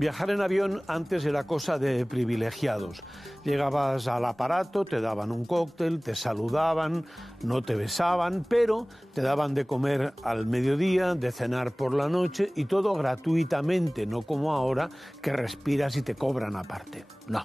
Viajar en avión antes era cosa de privilegiados. Llegabas al aparato, te daban un cóctel, te saludaban, no te besaban, pero te daban de comer al mediodía, de cenar por la noche y todo gratuitamente, no como ahora que respiras y te cobran aparte. No.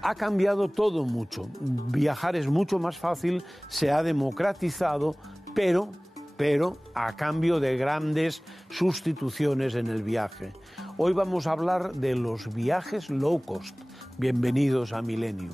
Ha cambiado todo mucho. Viajar es mucho más fácil, se ha democratizado, pero pero a cambio de grandes sustituciones en el viaje. Hoy vamos a hablar de los viajes low cost. Bienvenidos a Milenio.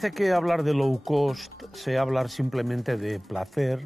Parece que hablar de low cost sea hablar simplemente de placer,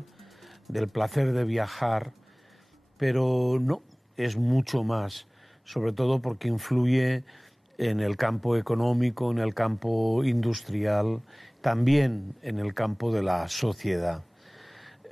del placer de viajar, pero no, es mucho más, sobre todo porque influye en el campo económico, en el campo industrial, también en el campo de la sociedad.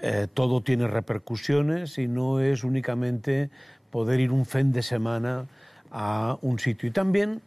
Eh, todo tiene repercusiones y no es únicamente poder ir un fin de semana a un sitio. Y también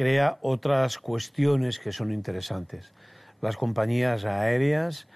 crea otras cuestiones que son interesantes. Las compañías aéreas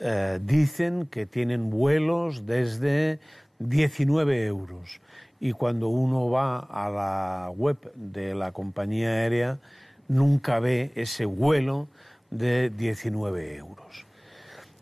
eh, dicen que tienen vuelos desde 19 euros y cuando uno va a la web de la compañía aérea nunca ve ese vuelo de 19 euros.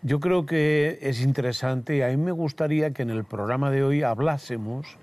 Yo creo que es interesante y a mí me gustaría que en el programa de hoy hablásemos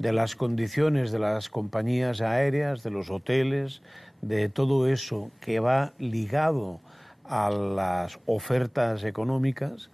de las condiciones de las compañías aéreas, de los hoteles, de todo eso que va ligado a las ofertas económicas,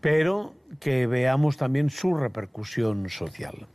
pero que veamos también su repercusión social.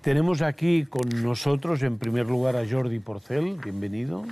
Tenemos aquí con nosotros, en primer lugar, a Jordi Porcel, bienvenido.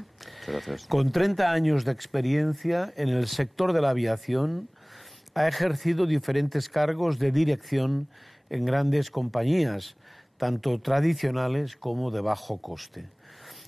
Gracias. Con 30 años de experiencia en el sector de la aviación, ha ejercido diferentes cargos de dirección en grandes compañías, tanto tradicionales como de bajo coste.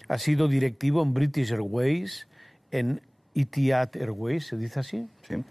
Ha sido directivo en British Airways, en Etihad Airways, ¿se dice así? Sí.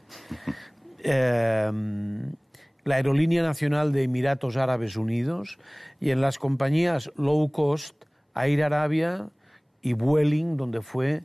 Eh, la Aerolínea Nacional de Emiratos Árabes Unidos y en las compañías low cost Air Arabia y Vueling, donde fue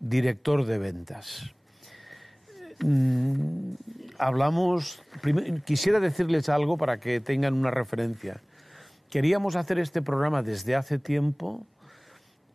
director de ventas. Mm, hablamos, quisiera decirles algo para que tengan una referencia. Queríamos hacer este programa desde hace tiempo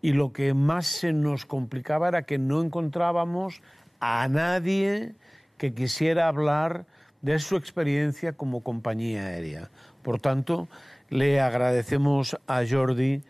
y lo que más se nos complicaba era que no encontrábamos a nadie que quisiera hablar de su experiencia como compañía aérea. Por tanto, le agradecemos a Jordi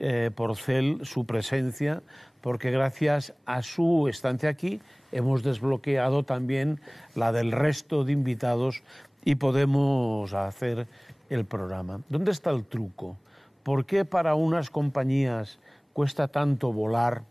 eh, Porcel su presencia, porque gracias a su estancia aquí hemos desbloqueado también la del resto de invitados y podemos hacer el programa. ¿Dónde está el truco? ¿Por qué para unas compañías cuesta tanto volar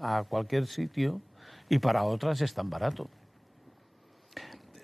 a cualquier sitio y para otras es tan barato?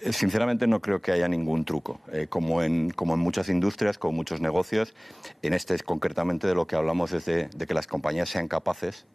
Eh, sinceramente no creo que haya ningún truco. Eh, como, en, como en muchas industrias, como muchos negocios, en este concretamente de lo que hablamos es de, de que las compañías sean capaces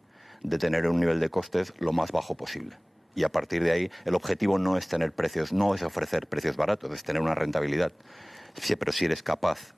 de tener un nivel de costes lo más bajo posible. Y a partir de ahí, el objetivo no es tener precios, no es ofrecer precios baratos, es tener una rentabilidad. Sí, pero si eres capaz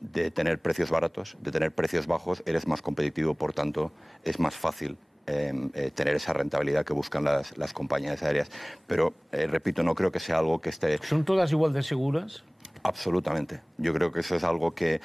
de tener precios baratos, de tener precios bajos, eres más competitivo, por tanto, es más fácil em, eh, tener esa rentabilidad que buscan las, las compañías aéreas. Pero, eh, repito, no creo que sea algo que esté... ¿Son todas igual de seguras? Absolutamente. Yo creo que eso es algo que,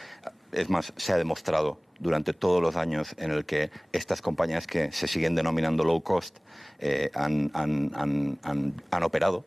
es más, se ha demostrado durante todos los años en el que estas compañías que se siguen denominando low cost eh, han, han, han, han, operado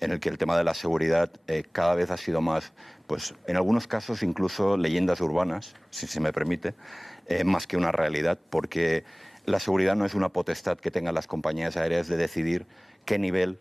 en el que el tema de la seguridad eh, cada vez ha sido más, pues en algunos casos incluso leyendas urbanas, si se me permite, eh, más que una realidad, porque la seguridad no es una potestad que tengan las compañías aéreas de decidir qué nivel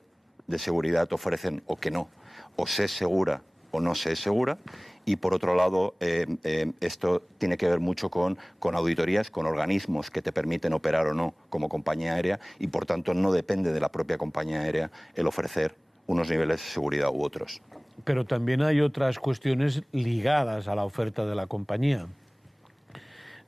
de seguridad ofrecen o qué no, o se es segura o no se es segura, y por otro lado, eh, esto tiene que ver mucho con, auditorías, con organismos que te permiten operar o no como compañía aérea. Y por tanto no depende de la propia compañía aérea el ofrecer unos niveles de seguridad u otros. Pero también hay otras cuestiones ligadas a la oferta de la compañía.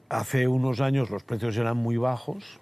Hace unos años los precios eran muy bajos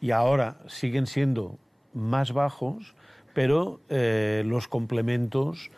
y ahora siguen siendo más bajos, pero eh, los complementos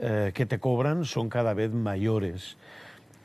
eh, que te cobran son cada vez mayores.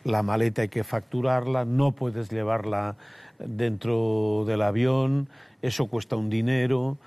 La maleta hay que facturarla, no puedes llevarla dentro del avión, eso cuesta un dinero.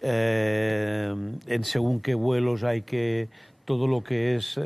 Eh, en según qué vuelos hay que todo lo que es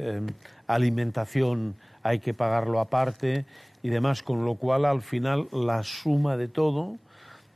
alimentación hay que pagarlo aparte y demás, con lo cual al final la suma de todo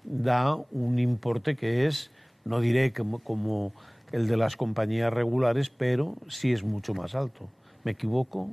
da un importe que es, no diré como, el de las compañías regulares, pero sí es mucho más alto. ¿Me equivoco?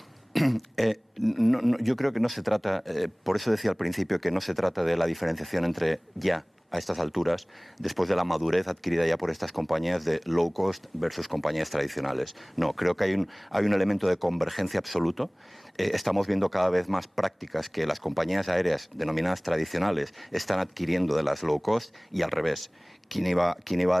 Eh, yo creo que no se trata, eh, por eso decía al principio que no se trata de la diferenciación entre ya a estas alturas, después de la madurez adquirida ya por estas compañías de low cost versus compañías tradicionales. No, creo que hay un, hay un elemento de convergencia absoluto. Eh, estamos viendo cada vez más prácticas que las compañías aéreas denominadas tradicionales están adquiriendo de las low cost y al revés. ¿Quién iba, quién iba a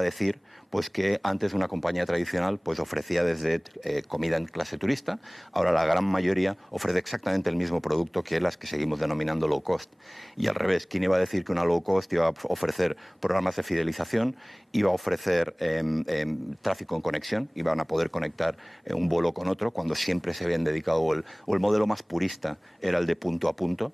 decir pues que antes una compañía tradicional pues ofrecía desde eh, comida en clase turista, ahora la gran mayoría ofrece exactamente el mismo producto que las que seguimos denominando low cost. Y al revés, ¿quién iba a decir que una low cost iba a ofrecer programas de fidelización, iba a ofrecer em, em, tráfico en conexión, iban a poder conectar eh, un vuelo con otro cuando siempre se habían dedicado, o el modelo más purista era el de punto a punto?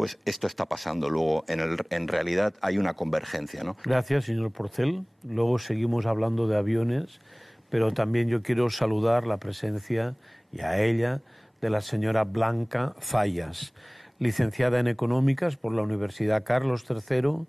Pues esto está pasando. Luego, en, realidad hay una convergencia. ¿no? Gracias, señor Porcel. Luego seguimos hablando de aviones, pero también yo quiero saludar la presencia, y a ella, de la señora Blanca Zayas, licenciada en Económicas por la Universidad Carlos III,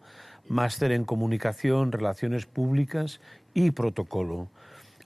máster en Comunicación, Relaciones Públicas y Protocolo,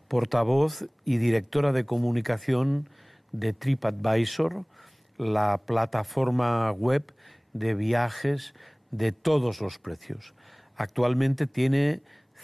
portavoz y directora de comunicación de TripAdvisor, la plataforma web de viajes de todos los precios. Actualmente tiene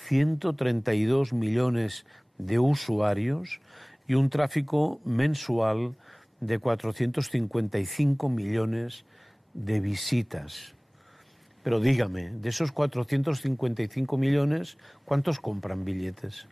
132 millones de usuarios y un tráfico mensual de 455 millones de visitas. Pero dígame, de esos 455 millones, ¿cuántos compran billetes?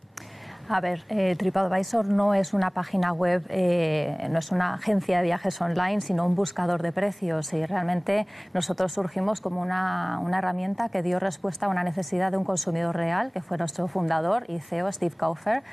A ver, eh, TripAdvisor no es una página web, eh, no es una agencia de viajes online, sino un buscador de precios. Y realmente nosotros surgimos como una, herramienta que dio respuesta a una necesidad de un consumidor real, que fue nuestro fundador y CEO, Steve Kaufer,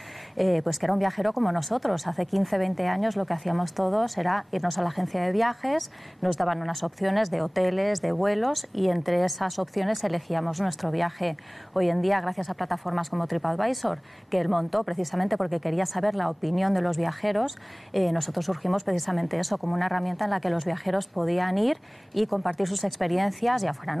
eh, pues que era un viajero como nosotros. Hace 15, 20 años lo que hacíamos todos era irnos a la agencia de viajes, nos daban unas opciones de hoteles, de vuelos y entre esas opciones elegíamos nuestro viaje. Hoy en día, gracias a plataformas como TripAdvisor, que el precisamente porque quería saber la opinión de los viajeros. Eh, nosotros surgimos precisamente eso, como una herramienta en la que los viajeros podían ir y compartir sus experiencias, ya fueran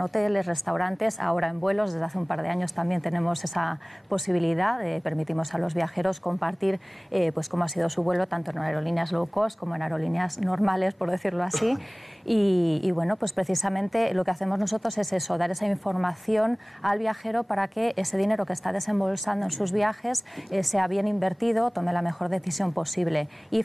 hoteles, restaurantes, ahora en vuelos. Desde hace un par de años también tenemos esa posibilidad, permitimos a los viajeros compartir eh, pues cómo ha sido su vuelo, tanto en aerolíneas low cost como en aerolíneas normales, por decirlo así. Y, bueno, pues precisamente lo que hacemos nosotros es eso, dar esa información al viajero para que ese dinero que está desembolsando en sus viajes eh, sea bien invertido, tome la mejor decisión posible y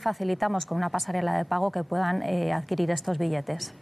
facilitamos con una pasarela de pago que puedan eh, adquirir estos billetes.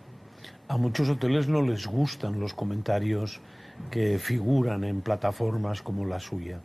A muchos hoteles no les gustan los comentarios que figuran en plataformas como la suya.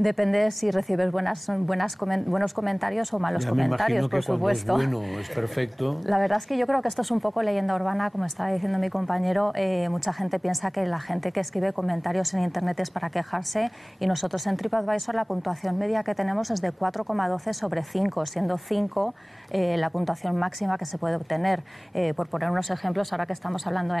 Depende si recibes buenas, buenas, buenos comentarios o malos comentarios, por supuesto. Es bueno, es perfecto. La verdad es que yo creo que esto es un poco leyenda urbana, como estaba diciendo mi compañero. Eh, mucha gente piensa que la gente que escribe comentarios en Internet es para quejarse y nosotros en TripAdvisor la puntuación media que tenemos es de 4,12 sobre 5, siendo 5 eh, la puntuación máxima que se puede obtener. Eh, por poner unos ejemplos, ahora que estamos hablando de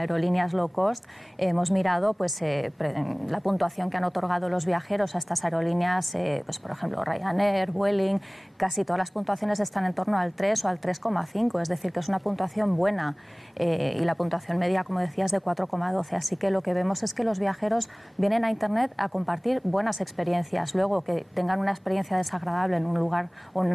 aerolíneas low cost, hemos mirado pues, la puntuación que han otorgado los viajeros a estas aerolíneas eh, pues por ejemplo, Ryanair, Vueling, casi todas las puntuaciones están en torno al 3 o al 3,5, es decir, que es una puntuación buena eh, y la puntuación media, como decías, de 4,12. Así que lo que vemos es que los viajeros vienen a Internet a compartir buenas experiencias. Luego, que tengan una experiencia desagradable en un lugar o en un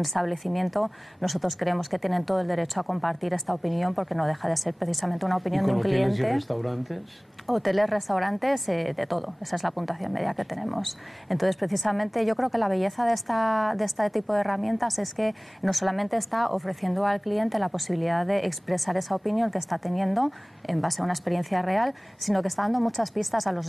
establecimiento, nosotros creemos que tienen todo el derecho a compartir esta opinión porque no deja de ser precisamente una opinión de un cliente. ¿Y restaurantes? Hoteles, restaurantes, eh, de todo. Esa es la puntuación media que tenemos. Entonces, precisamente, yo creo que la belleza de, esta, de este tipo de herramientas es que no solamente está ofreciendo al cliente la posibilidad de expresar esa opinión que está teniendo en base a una experiencia real, sino que está dando muchas pistas a los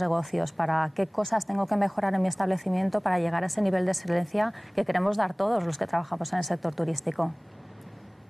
negocios para qué cosas tengo que mejorar en mi establecimiento para llegar a ese nivel de excelencia que queremos dar todos los que trabajamos en el sector turístico.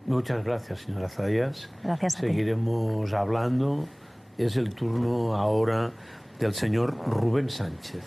Muchas gracias, señora Zayas. Gracias a Seguiremos hablando es el turno ahora del señor Rubén Sánchez.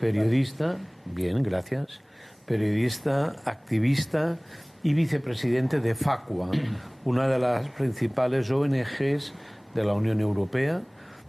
periodista, bien, gracias, periodista, activista y vicepresidente de FACUA, una de las principales ONGs de la Unión Europea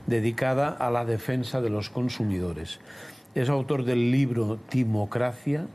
dedicada a la defensa de los consumidores. Es autor del libro Timocracia,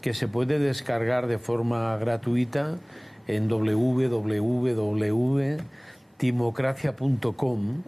que se puede descargar de forma gratuita en www.timocracia.com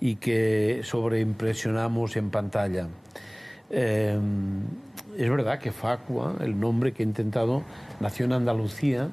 y que sobreimpresionamos en pantalla. Eh, es verdad que Facua, el nombre que he intentado, nació en Andalucía.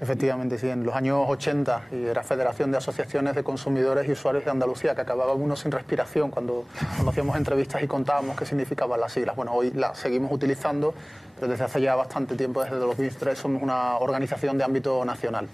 Efectivamente, sí, en los años 80 y era Federación de Asociaciones de Consumidores y Usuarios de Andalucía, que acababa uno sin respiración cuando, cuando hacíamos entrevistas y contábamos qué significaban las siglas. Bueno, hoy las seguimos utilizando, pero desde hace ya bastante tiempo, desde 2003, somos una organización de ámbito nacional.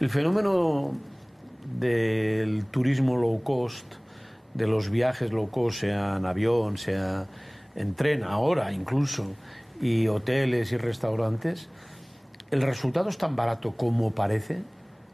El fenómeno del turismo low cost, de los viajes low cost, sea en avión, sea en tren, ahora incluso, y hoteles y restaurantes, ¿el resultado es tan barato como parece?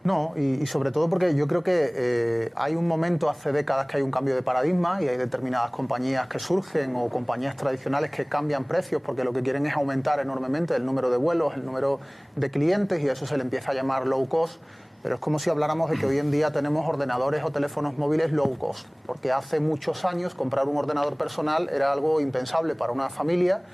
No, y, sobre todo porque yo creo que eh, hay un momento hace décadas que hay un cambio de paradigma y hay determinadas compañías que surgen o compañías tradicionales que cambian precios porque lo que quieren es aumentar enormemente el número de vuelos, el número de clientes y eso se le empieza a llamar low cost pero es como si habláramos de que hoy en día tenemos ordenadores o teléfonos móviles low cost, porque hace muchos años comprar un ordenador personal era algo impensable para una familia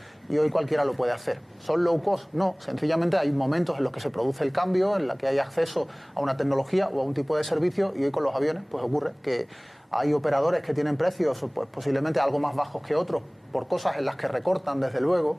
y hoy cualquiera lo puede hacer. ¿Son low cost? No, sencillamente hay momentos en los que se produce el cambio, en los que hay acceso a una tecnología o a un tipo de servicio y hoy con los aviones pues ocurre que hay operadores que tienen precios pues, posiblemente algo más bajos que otros por cosas en las que recortan desde luego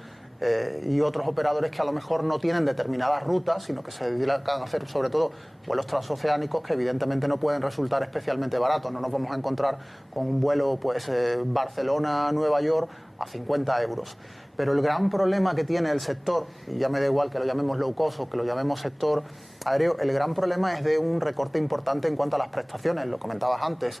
eh, y otros operadores que a lo mejor no tienen determinadas rutas, sino que se dedican a hacer sobre todo vuelos transoceánicos que evidentemente no pueden resultar especialmente baratos. No nos vamos a encontrar con un vuelo pues, eh, Barcelona-Nueva York a 50 euros. Pero el gran problema que tiene el sector, y ya me da igual que lo llamemos low cost o que lo llamemos sector aéreo, el gran problema es de un recorte importante en cuanto a las prestaciones, lo comentabas antes.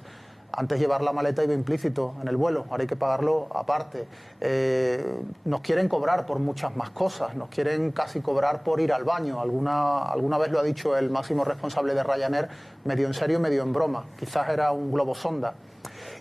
Antes llevar la maleta iba implícito en el vuelo, ahora hay que pagarlo aparte. Eh, nos quieren cobrar por muchas más cosas, nos quieren casi cobrar por ir al baño. Alguna, alguna vez lo ha dicho el máximo responsable de Ryanair, medio en serio, medio en broma. Quizás era un globo sonda.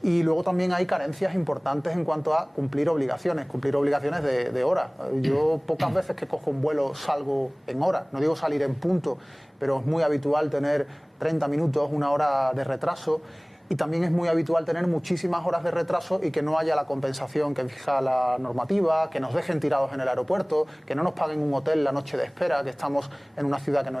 Y luego también hay carencias importantes en cuanto a cumplir obligaciones, cumplir obligaciones de, de hora. Yo pocas veces que cojo un vuelo salgo en hora, no digo salir en punto, pero es muy habitual tener 30 minutos, una hora de retraso y también es muy habitual tener muchísimas horas de retraso y que no haya la compensación que fija la normativa, que nos dejen tirados en el aeropuerto, que no nos paguen un hotel la noche de espera, que estamos en una ciudad que no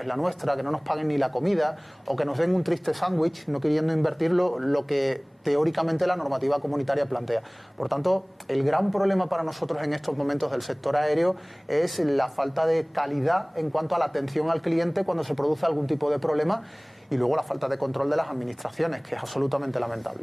es la nuestra, que no nos paguen ni la comida o que nos den un triste sándwich no queriendo invertirlo lo que teóricamente la normativa comunitaria plantea. Por tanto, el gran problema para nosotros en estos momentos del sector aéreo es la falta de calidad en cuanto a la atención al cliente cuando se produce algún tipo de problema y luego la falta de control de las administraciones, que es absolutamente lamentable.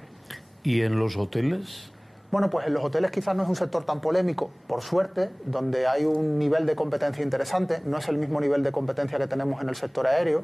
¿Y en los hoteles? Bueno, pues en los hoteles quizás no es un sector tan polémico, por suerte, donde hay un nivel de competencia interesante, no es el mismo nivel de competencia que tenemos en el sector aéreo.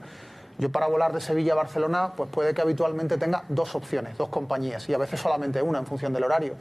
Yo para volar de Sevilla a Barcelona, pues puede que habitualmente tenga dos opciones, dos compañías, y a veces solamente una en función del horario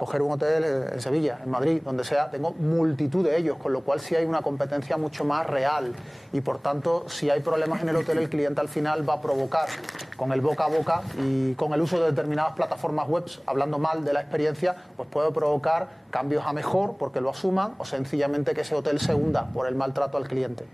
coger un hotel en Sevilla, en Madrid, donde sea, tengo multitud de ellos, con lo cual sí hay una competencia mucho más real y por tanto si hay problemas en el hotel el cliente al final va a provocar con el boca a boca y con el uso de determinadas plataformas web, hablando mal de la experiencia, pues puede provocar cambios a mejor porque lo asuman o sencillamente que ese hotel se hunda por el maltrato al cliente.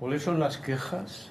¿Cuáles son las quejas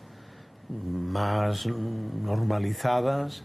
más normalizadas?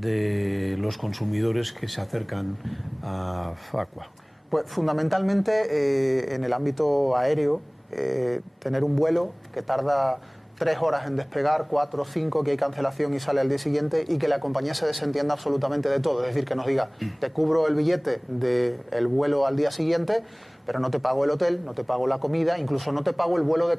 De los consumidores que se acercan a Facua? Pues fundamentalmente eh, en el ámbito aéreo, eh, tener un vuelo que tarda tres horas en despegar, cuatro o cinco, que hay cancelación y sale al día siguiente y que la compañía se desentienda absolutamente de todo. Es decir, que nos diga, te cubro el billete del vuelo al día siguiente, pero no te pago el hotel, no te pago la comida, incluso no te pago el vuelo de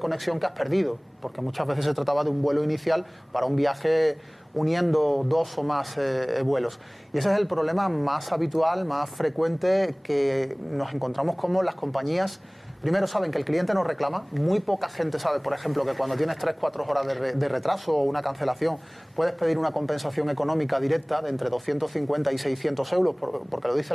conexión que has perdido, porque muchas veces se trataba de un vuelo inicial para un viaje uniendo dos o más eh, eh, vuelos. Y ese es el problema más habitual, más frecuente que nos encontramos como las compañías primero saben que el cliente nos reclama, muy poca gente sabe, por ejemplo, que cuando tienes 3-4 horas de, retraso o una cancelación, puedes pedir una compensación económica directa de entre 250 y 600 euros, porque lo dice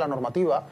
la normativa,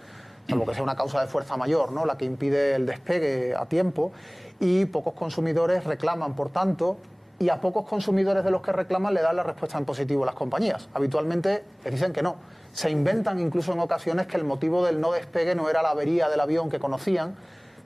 salvo que sea una causa de fuerza mayor, ¿no? la que impide el despegue a tiempo, y pocos consumidores reclaman, por tanto, y a pocos consumidores de los que reclaman le dan la respuesta en positivo las compañías. Habitualmente les dicen que no. Se inventan incluso en ocasiones que el motivo del no despegue no era la avería del avión que conocían,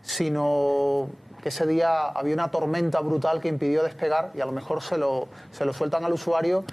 sino que ese día había una tormenta brutal que impidió despegar y a lo mejor se lo, se lo sueltan al usuario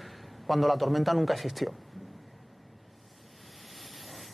cuando la tormenta nunca existió.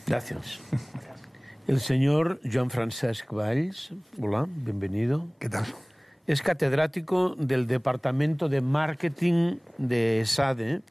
Gracias. El señor Joan Francesc Valls, hola, bienvenido. ¿Qué tal? Es catedrático del Departamento de Marketing de SADE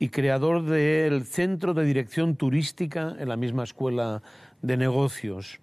y creador del Centro de Dirección Turística en la misma Escuela de Negocios.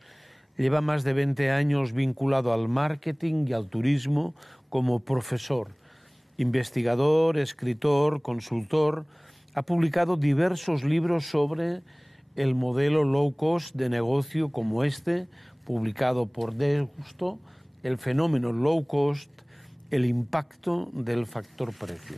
Lleva más de 20 años vinculado al marketing y al turismo como profesor, investigador, escritor, consultor. Ha publicado diversos libros sobre el modelo low cost de negocio como este, publicado por Deusto, el fenómeno low cost, el impacto del factor precio.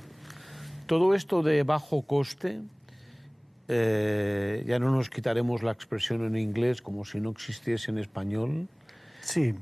Todo esto de bajo coste, eh, ya no nos quitaremos la expresión en inglés como si no existiese en español. Sí.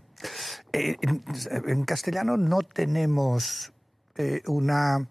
Eh, en, castellano no tenemos eh, una,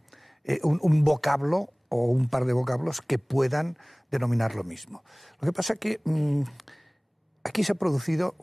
un, vocablo o un par de vocablos que puedan denominar lo mismo. Lo que pasa es que mmm, aquí se ha producido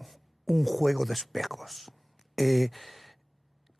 un juego de espejos. Eh,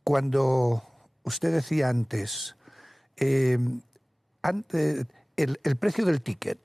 cuando usted decía antes, eh, el, precio del ticket,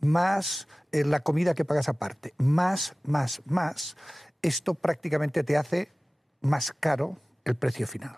más eh, la comida que pagas aparte, más, más, más, esto prácticamente te hace más caro el precio final.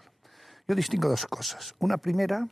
Yo distingo dos cosas. Una primera,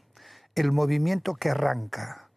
el movimiento que arranca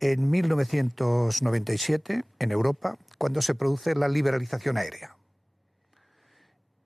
en 1997 en Europa, cuando se produce la liberalización aérea.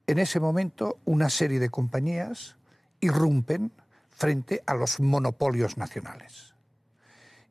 En ese momento, una serie de compañías irrumpen frente a los monopolios nacionales.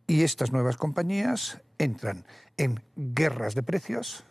Y estas nuevas compañías entran en guerras de precios,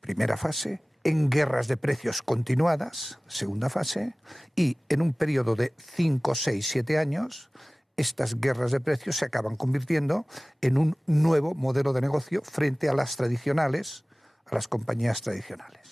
primera fase, en guerras de precios continuadas, segunda fase, y en un periodo de 5, 6, 7 años, estas guerras de precios se acaban convirtiendo en un nuevo modelo de negocio frente a las tradicionales, a las compañías tradicionales.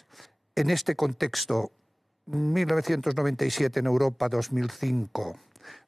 En este contexto, 1997 en Europa, 2005,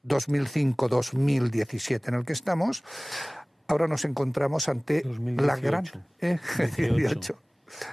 2005-2017 en el que estamos, ahora nos encontramos ante 2018. la gran... ¿eh? 18.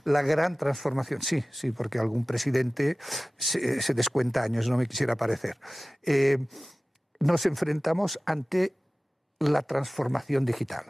La gran transformación, sí, sí, porque algún presidente se, se descuenta años, no me quisiera parecer. Eh, nos enfrentamos ante la transformación digital.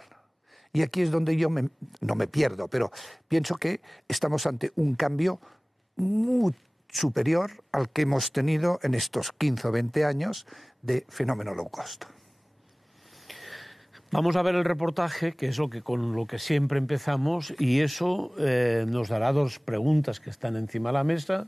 Y aquí es donde yo me, no me pierdo, pero pienso que estamos ante un cambio muy superior al que hemos tenido en estos 15 o 20 años de fenómeno low cost. Vamos a ver el reportaje, que es lo que, con lo que siempre empezamos, y eso eh, nos dará dos preguntas que están encima de la mesa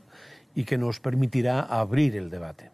y que nos permitirá abrir el debate.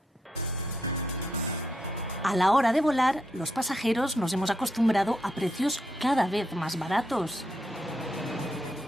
A la hora de volar, los pasajeros nos hemos acostumbrado a precios cada vez más baratos.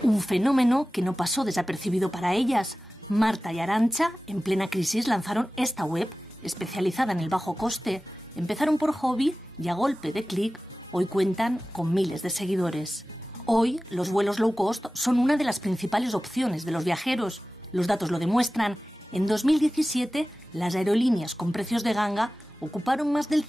Un fenómeno que no pasó desapercibido para ellas. Marta y Arancha, en plena crisis, lanzaron esta web, especializada en el bajo coste. Empezaron por hobby y a golpe de clic, hoy cuentan con miles de seguidores. Hoy, los vuelos low cost son una de las principales opciones de los viajeros. Los datos lo demuestran. En 2017, las aerolíneas con precios de ganga ocuparon más del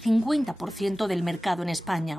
50% del mercado en España.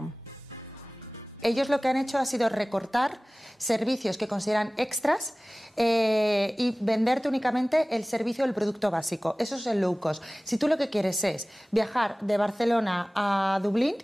Ellos lo que han hecho ha sido recortar servicios que consideran extras eh, y venderte únicamente el servicio del producto básico. Eso es el low cost. Si tú lo que quieres es viajar de Barcelona a Dublín,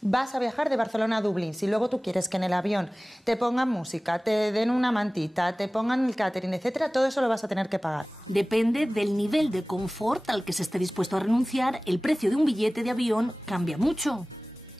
vas a viajar de Barcelona a Dublín. Si luego tú quieres que en el avión te pongan música, te den una mantita, te pongan el catering, etcétera, todo eso lo vas a tener que pagar. Depende del nivel de confort al que se esté dispuesto a renunciar, el precio de un billete de avión cambia mucho.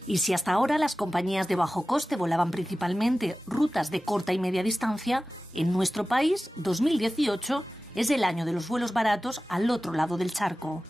Y si hasta ahora las compañías de bajo coste volaban principalmente rutas de corta y media distancia, en nuestro país 2018 es el año de los vuelos baratos al otro lado del charco.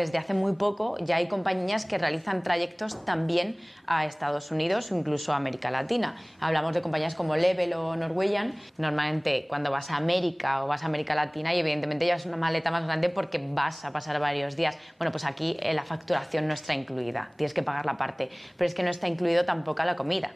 Desde hace muy poco ya hay compañías que realizan trayectos también a Estados Unidos o incluso a América Latina. Hablamos de compañías como Level o Norwegian. Normalmente cuando vas a América o vas a América Latina y evidentemente llevas una maleta más grande porque vas a pasar varios días. Bueno, pues aquí eh, la facturación no está incluida, tienes que pagar la parte, pero es que no está incluido tampoco la comida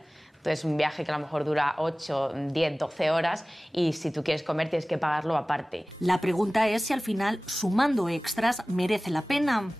Entonces, un viaje que a lo mejor dura 8, 10, 12 horas y si tú quieres comer tienes que pagarlo aparte. La pregunta es si al final, sumando extras, merece la pena.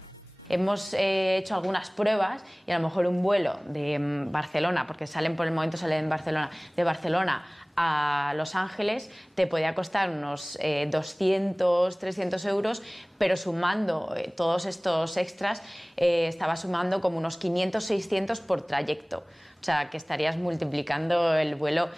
Hemos eh, hecho algunas pruebas y a lo mejor un vuelo de mm, Barcelona, porque salen por el momento salen en Barcelona, de Barcelona a Los Ángeles te podía costar unos 200, eh, 300 euros, pero sumando eh, todos estos extras estaba sumando como unos 500, 600 por trayecto. O sea, que estarías multiplicando el vuelo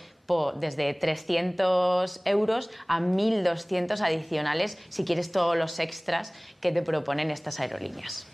desde 300 euros a 1.200 adicionales si quieres todos los extras que te proponen estas aerolíneas.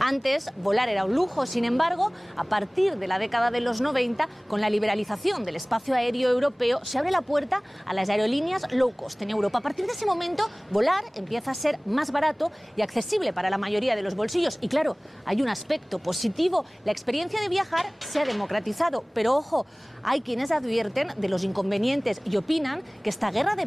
Antes, volar era un lujo, sin embargo, a partir de la década de los 90, con la liberalización del espacio aéreo europeo, se abre la puerta a las aerolíneas low cost en Europa. A partir de ese momento, volar empieza a ser más barato y accesible para la mayoría de los bolsillos. Y claro, hay un aspecto positivo, la experiencia de viajar se ha democratizado, pero ojo, hay quienes advierten de los inconvenientes y opinan que esta guerra de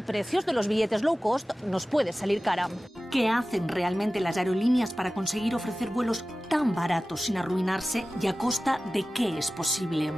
precios de los billetes low cost nos puede salir cara. ¿Qué hacen realmente las aerolíneas para conseguir ofrecer vuelos tan baratos sin arruinarse y a costa de qué es posible?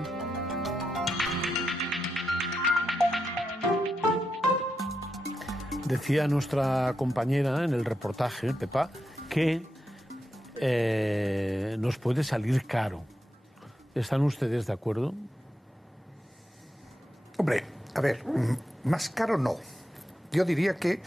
Decía nuestra compañera en el reportaje, Pepa, que eh, nos puede salir caro. ¿Están ustedes de acuerdo? Hombre, a ver, más caro no. Yo diría que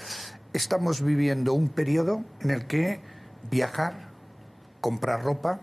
estamos viviendo un periodo en el que viajar, comprar ropa,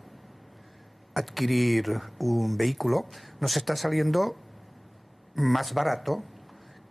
adquirir un vehículo, nos está saliendo más barato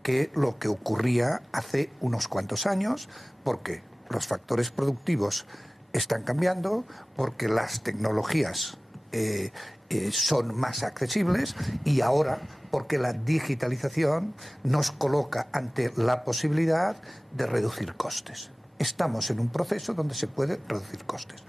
que lo que ocurría hace unos cuantos años, porque los factores productivos están cambiando, porque las tecnologías eh, eh, son más accesibles y ahora porque la digitalización nos coloca ante la posibilidad de reducir costes. Estamos en un proceso donde se puede reducir costes.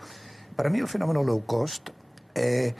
Para mí el fenómeno low cost, eh,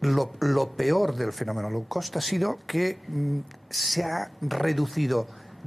lo, peor del fenómeno low cost ha sido que mm, se ha reducido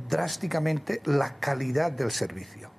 drásticamente la calidad del servicio.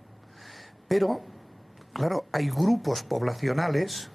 Pero, claro, hay grupos poblacionales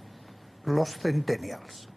los centennials,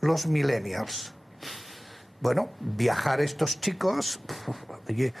los millennials. Bueno, viajar estos chicos, oye,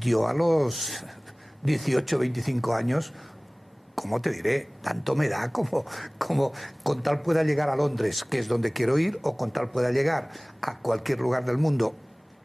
yo a los 18, 25 años, ¿cómo te diré? Tanto me da como, como con tal pueda llegar a Londres, que es donde quiero ir, o con tal pueda llegar a cualquier lugar del mundo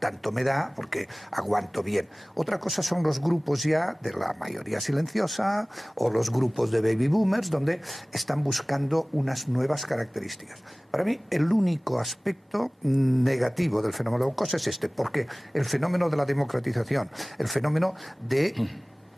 tanto me da porque aguanto bien. Otra cosa son los grupos ya de la mayoría silenciosa o los grupos de baby boomers donde están buscando unas nuevas características. Para mí el único aspecto negativo del fenómeno low es este, porque el fenómeno de la democratización, el fenómeno de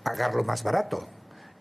pagarlo más barato,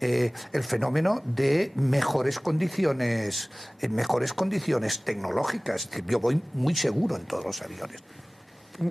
eh, el fenómeno de mejores condiciones, en mejores condiciones tecnológicas. Yo voy muy seguro en todos los aviones.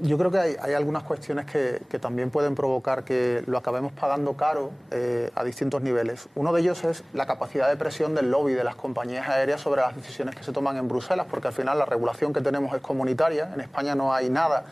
Yo creo que hay, algunas cuestiones que, también pueden provocar que lo acabemos pagando caro eh, a distintos niveles. Uno de ellos es la capacidad de presión del lobby de las compañías aéreas sobre las decisiones que se toman en Bruselas, porque al final la regulación que tenemos es comunitaria. En España no hay nada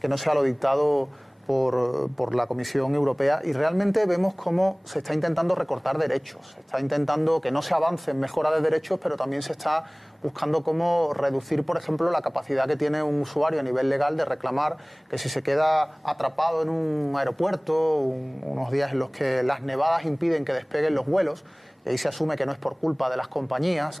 que no sea lo dictado por, la Comisión Europea y realmente vemos cómo se está intentando recortar derechos, se está intentando que no se avance en mejora de derechos, pero también se está buscando cómo reducir, por ejemplo, la capacidad que tiene un usuario a nivel legal de reclamar que si se queda atrapado en un aeropuerto, unos días en los que las nevadas impiden que despeguen los vuelos, y ahí se asume que no es por culpa de las compañías,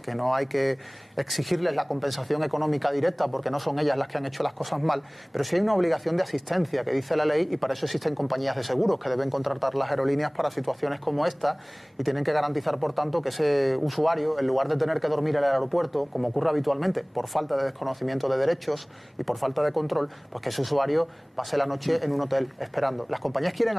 que no hay que exigirles la compensación económica directa porque no son ellas las que han hecho las cosas mal, pero sí hay una obligación de asistencia que dice la ley y para eso existen compañías de seguros que deben contratar las aerolíneas para situaciones como esta y tienen que garantizar, por tanto, que ese usuario, en lugar de tener que dormir en el aeropuerto, como ocurre habitualmente, por falta de desconocimiento de derechos y por falta de control, pues que ese usuario pase la noche en un hotel esperando. Las compañías quieren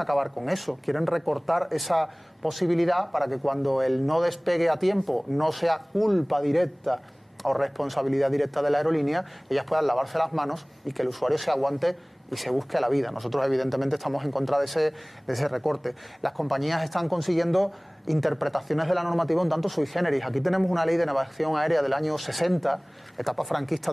acabar con eso, quieren recortar esa posibilidad para que cuando el no despegue a tiempo no sea culpa directa o responsabilidad directa de la aerolínea, ellas puedan lavarse las manos y que el usuario se aguante y se busque la vida. Nosotros evidentemente estamos en contra de ese, de ese recorte. Las compañías están consiguiendo interpretaciones de la normativa un tanto sui generis. Aquí tenemos una ley de navegación aérea del año 60, etapa franquista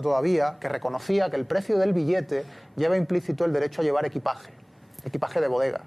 todavía, que reconocía que el precio del billete lleva implícito el derecho a llevar equipaje, equipaje de bodega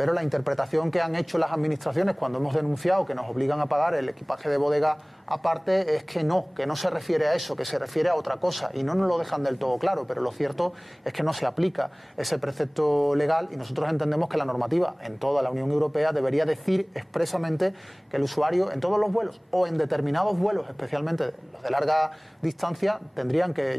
pero la interpretación que han hecho las administraciones cuando hemos denunciado que nos obligan a pagar el equipaje de bodega aparte es que no, que no se refiere a eso, que se refiere a otra cosa. Y no nos lo dejan del todo claro, pero lo cierto es que no se aplica ese precepto legal y nosotros entendemos que la normativa en toda la Unión Europea debería decir expresamente que el usuario en todos los vuelos o en determinados vuelos, especialmente los de larga distancia, tendrían que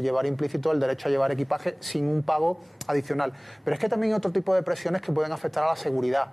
llevar implícito el derecho a llevar equipaje sin un pago adicional. Pero es que también hay otro tipo de presiones que pueden afectar a la seguridad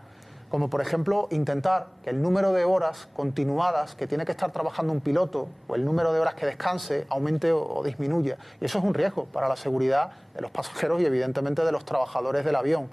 como por ejemplo intentar que el número de horas continuadas que tiene que estar trabajando un piloto o el número de horas que descanse aumente o, disminuya. Y eso es un riesgo para la seguridad de los pasajeros y evidentemente de los trabajadores del avión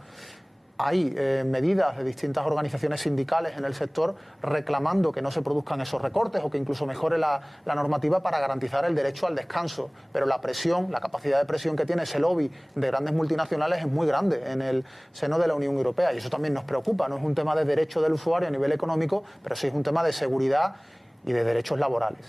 hay eh, medidas de distintas organizaciones sindicales en el sector reclamando que no se produzcan esos recortes o que incluso mejore la, normativa para garantizar el derecho al descanso. Pero la presión, la capacidad de presión que tiene ese lobby de grandes multinacionales es muy grande en el seno de la Unión Europea y eso también nos preocupa. No es un tema de derecho del usuario a nivel económico, pero sí es un tema de seguridad y de derechos laborales.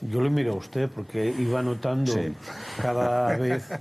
Yo le miro a usted porque iba notando cada vez...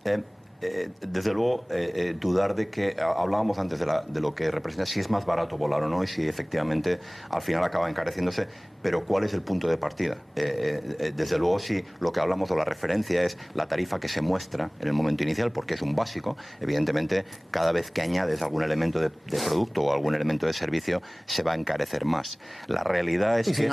Eh, eh, desde luego, eh, eh, dudar de que hablábamos antes de, lo que representa si es más barato volar o no y si efectivamente al final acaba encareciéndose, pero ¿cuál es el punto de partida? desde luego, si lo que hablamos o la referencia es la tarifa que se muestra en el momento inicial, porque es un básico, evidentemente cada vez que añades algún elemento de, producto o algún elemento de servicio se va a encarecer más. La realidad es y que... sin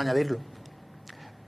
añadirlo.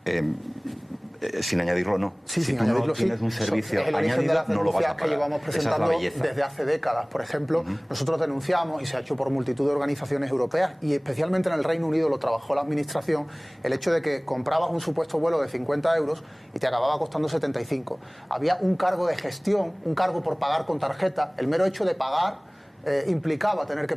Eh, sin añadirlo no. Sí, si sin añadirlo, no tienes un servicio es añadido, no lo vas a pagar. que llevamos presentando desde hace décadas. Por ejemplo, nosotros denunciamos, y se ha hecho por multitud de organizaciones europeas, y especialmente en el Reino Unido lo trabajó la Administración, el hecho de que comprabas un supuesto vuelo de 50 euros y te acababa costando 75. Había un cargo de gestión, un cargo por pagar con tarjeta. El mero hecho de pagar eh, implicaba tener que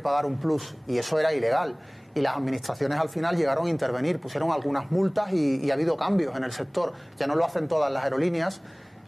pagar un plus, y eso era ilegal y las administraciones al final llegaron a intervenir, pusieron algunas multas y, ha habido cambios en el sector. Ya no lo hacen todas las aerolíneas,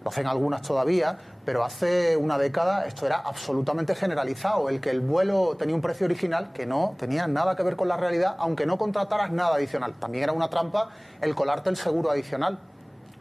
lo hacen algunas todavía, pero hace una década esto era absolutamente generalizado, el que el vuelo tenía un precio original que no tenía nada que ver con la realidad, aunque no contrataras nada adicional. También era una trampa el colarte el seguro adicional.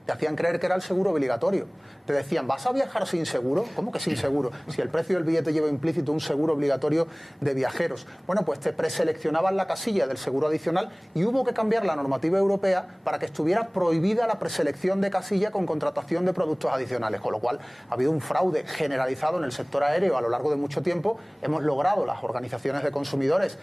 Te hacían creer que era el seguro obligatorio te decían, ¿vas a viajar sin seguro? ¿Cómo que sin seguro? Si el precio del billete lleva implícito un seguro obligatorio de viajeros. Bueno, pues te preseleccionaban la casilla del seguro adicional y hubo que cambiar la normativa europea para que estuviera prohibida la preselección de casilla con contratación de productos adicionales, con lo cual ha habido un fraude generalizado en el sector aéreo a lo largo de mucho tiempo. Hemos logrado las organizaciones de consumidores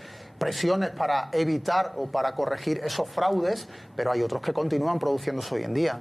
presiones para evitar o para corregir esos fraudes, pero hay otros que continúan produciéndose hoy en día.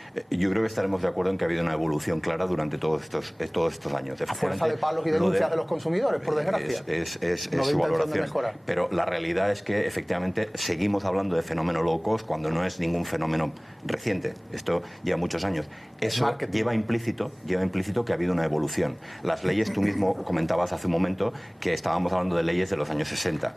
Eh, yo creo que estaremos de acuerdo en que ha habido una evolución clara durante todos estos, eh, todos estos años. A fuerza de palos y denuncias de, los consumidores, por desgracia. Es, es, su valoración. Pero la realidad es que efectivamente seguimos hablando de fenómeno low cost cuando no es ningún fenómeno reciente. Esto lleva muchos años. Eso lleva implícito, lleva implícito que ha habido una evolución. Las leyes, tú mismo comentabas hace un momento que estábamos hablando de leyes de los años 60.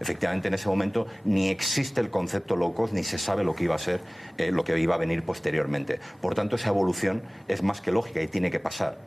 Efectivamente, en ese momento ni existe el concepto low cost ni se sabe lo que iba a ser, eh, lo que iba a venir posteriormente. Por tanto, esa evolución es más que lógica y tiene que pasar.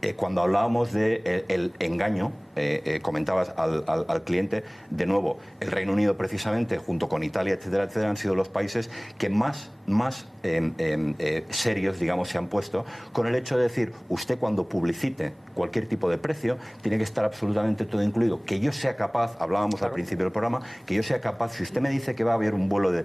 Eh, cuando hablábamos del de el engaño, eh, eh, comentabas al, al, cliente, de nuevo, el Reino Unido precisamente, junto con Italia, etcétera, etcétera, han sido los países que más, más em, em, serios, digamos, se han puesto con el hecho de decir, usted cuando publicite cualquier tipo de precio, tiene que estar absolutamente todo incluido. Que yo sea capaz, hablábamos al principio del programa, que yo sea capaz, si usted me dice que va a haber un vuelo de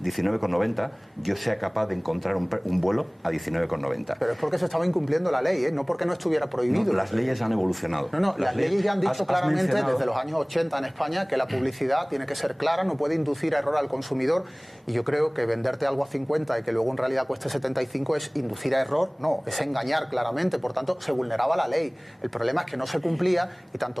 19,90, yo sea capaz de encontrar un, un vuelo a 19,90. Pero es porque se estaba incumpliendo la ley, no porque no estuviera prohibido las leyes han evolucionado. No, no, las, leyes, ya han dicho claramente desde los años 80 en España que la publicidad tiene que ser clara, no puede inducir a error al consumidor. Y yo creo que venderte algo a 50 y que luego en realidad cueste 75 es inducir a error, no, es engañar claramente. Por tanto, se vulneraba la ley. El problema es que no se cumplía y tanto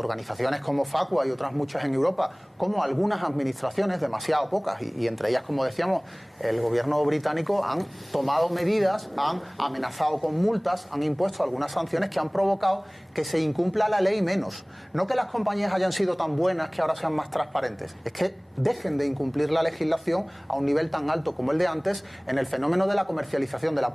organizaciones como Facua y otras muchas en Europa, como algunas administraciones, demasiado pocas, y entre ellas, como decíamos, el gobierno británico han tomado medidas, han amenazado con multas, han impuesto algunas sanciones que han provocado que se incumpla la ley menos. No que las compañías hayan sido tan buenas que ahora sean más transparentes, es que dejen de incumplir la legislación a un nivel tan alto como el de antes en el fenómeno de la comercialización, de la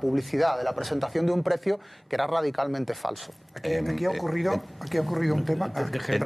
publicidad, de la presentación de un precio que era radicalmente falso. Aquí, ha, ocurrido, aquí ha ocurrido un tema...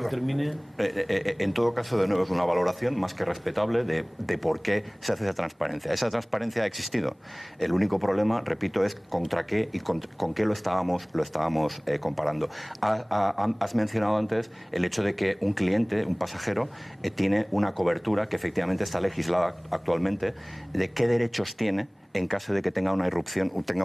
termine. En todo caso, de nuevo, es una valoración más que respetable de, de por qué se hace esa transparencia. Esa transparencia ha existido. El único problema, repito, es contra qué y con, qué lo estábamos, lo estábamos eh, comparando. has mencionado antes el hecho de que un cliente, un pasajero, eh, tiene una cobertura que efectivamente está legislada actualmente de qué derechos tiene en caso de que tenga una irrupción, tenga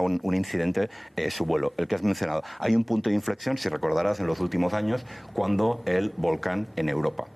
un, incidente eh, su vuelo, el que has mencionado. Hay un punto de inflexión, si recordarás, en los últimos años, cuando el volcán en Europa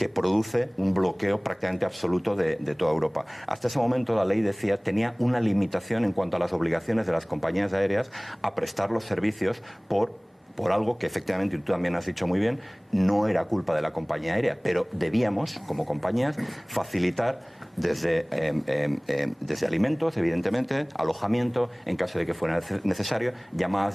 que produce un bloqueo prácticamente absoluto de, toda Europa. Hasta ese momento la ley decía tenía una limitación en cuanto a las obligaciones de las compañías aéreas a prestar los servicios por por algo que efectivamente tú también has dicho muy bien, no era culpa de la compañía aérea, pero debíamos, como compañías, facilitar desde, em, em, em, desde alimentos, evidentemente, alojamiento, en caso de que fuera necesario, llamadas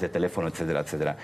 de teléfono, etcétera, etcétera.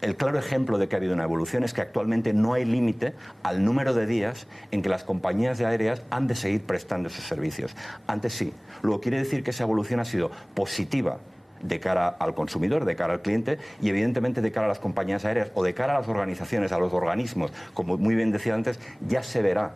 El claro ejemplo de que ha habido una evolución es que actualmente no hay límite al número de días en que las compañías de aéreas han de seguir prestando esos servicios. Antes sí. Luego quiere decir que esa evolución ha sido positiva de cara al consumidor, de cara al cliente y evidentemente de cara a las compañías aéreas o de cara a las organizaciones, a los organismos, como muy bien decía antes, ya se verá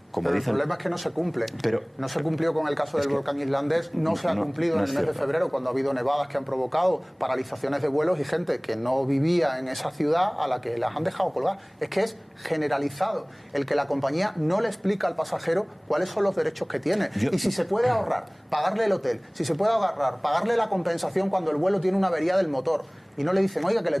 pero el problema es que no se cumple. Pero, no se cumplió con el caso del volcán islandés, no, se ha cumplido en el mes de febrero cuando ha habido nevadas que han provocado paralizaciones de vuelos y gente que no vivía en esa ciudad a la que las han dejado colgar. Es que es generalizado el que la compañía no le explica al pasajero cuáles son los derechos que tiene. y si se puede ahorrar, pagarle el hotel, si se puede ahorrar, pagarle la compensación cuando el vuelo tiene una avería del motor, y no le dicen, oiga, que le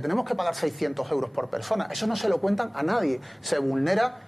tenemos que pagar 600 euros por persona. Eso no se lo cuentan a nadie. Se vulnera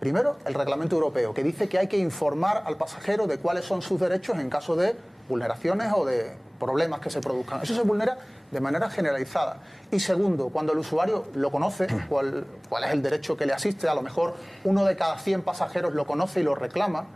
Primero, el reglamento europeo, que dice que hay que informar al pasajero de cuáles son sus derechos en caso de vulneraciones o de problemas que se produzcan. Eso se vulnera de manera generalizada. Y segundo, cuando el usuario lo conoce, cuál, cuál es el derecho que le asiste, a lo mejor uno de cada 100 pasajeros lo conoce y lo reclama,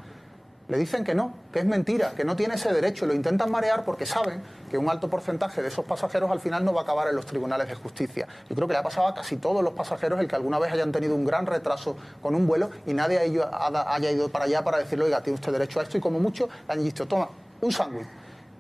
le dicen que no, que es mentira, que no tiene ese derecho. Lo intentan marear porque saben que un alto porcentaje de esos pasajeros al final no va a acabar en los tribunales de justicia. Yo creo que le ha pasado a casi todos los pasajeros el que alguna vez hayan tenido un gran retraso con un vuelo y nadie haya ido para allá para decirle, oiga, tiene usted derecho a esto y como mucho le han dicho, toma, un sándwich.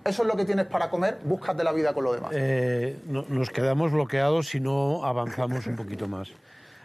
Eso es lo que tienes para comer, búscate la vida con lo demás. Eh, nos quedamos bloqueados si no avanzamos un poquito más.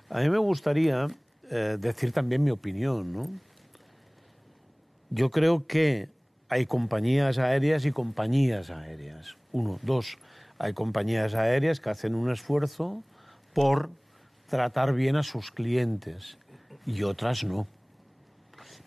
A mí me gustaría eh, decir también mi opinión, ¿no? Yo creo que hay compañías aéreas y compañías aéreas. Uno, dos, hay compañías aéreas que hacen un esfuerzo por tratar bien a sus clientes y otras no.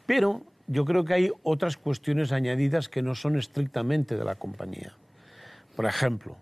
Pero yo creo que hay otras cuestiones añadidas que no son estrictamente de la compañía. Por ejemplo,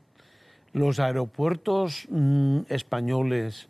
los aeropuertos mm, españoles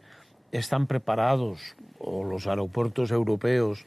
están preparados, o los aeropuertos europeos,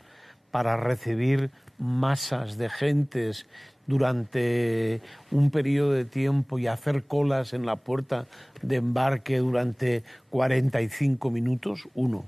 para recibir masas de gentes durante un periodo de tiempo y hacer colas en la puerta de embarque durante 45 minutos, uno.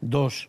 Dos,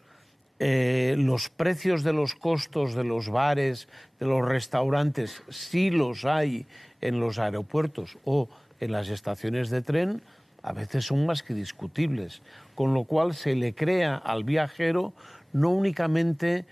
eh, los precios de los costos de los bares, de los restaurantes, si los hay en los aeropuertos o en las estaciones de tren, a veces son más que discutibles, con lo cual se le crea al viajero no únicamente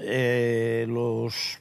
eh, los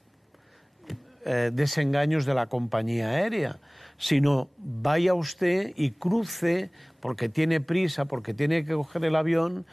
eh, desengaños de la compañía aérea, sino vaya usted y cruce, porque tiene prisa, porque tiene que coger el avión,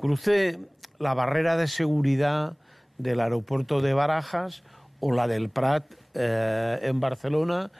cruce la barrera de seguridad del aeropuerto de Barajas o la del Prat eh, en Barcelona,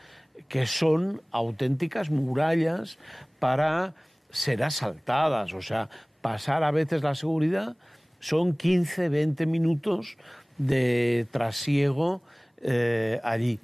que son auténticas murallas para ser asaltadas, o sea, pasar a veces la seguridad son 15, 20 minutos de trasiego eh, allí.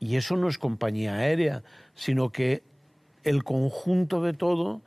Y eso no es compañía aérea, sino que el conjunto de todo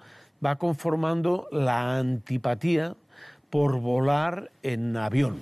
va conformando la antipatía por volar en avión.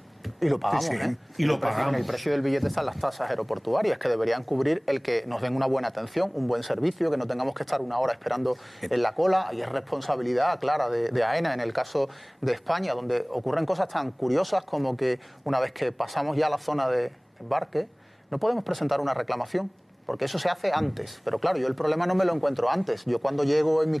Y lo pagamos, ¿eh? Y lo pagamos. El precio del billete están las tasas aeroportuarias, que deberían cubrir el que nos den una buena atención, un buen servicio, que no tengamos que estar una hora esperando en la cola. Y es responsabilidad clara de, de AENA en el caso de España, donde ocurren cosas tan curiosas como que una vez que pasamos ya la zona de embarque, no podemos presentar una reclamación porque eso se hace antes. Pero claro, yo el problema no me lo encuentro antes. Yo cuando llego en mi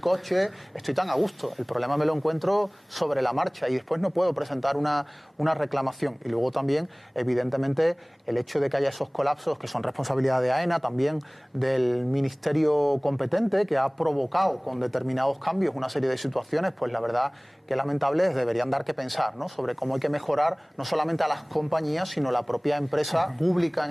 coche estoy tan a gusto. El problema me lo encuentro sobre la marcha y después no puedo presentar una, una reclamación. Y luego también, evidentemente, el hecho de que haya esos colapsos que son responsabilidad de AENA, también del ministerio competente que ha provocado con determinados cambios una serie de situaciones, pues la verdad que lamentables deberían dar que pensar ¿no? sobre cómo hay que mejorar no solamente a las compañías, sino la propia empresa pública, en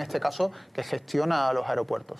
este caso, que gestiona los aeropuertos.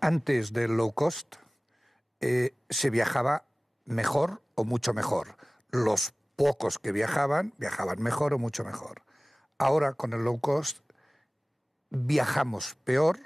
Antes del low cost, eh, se viajaba mejor o mucho mejor. Los pocos que viajaban, viajaban mejor o mucho mejor. Ahora con el low cost viajamos peor,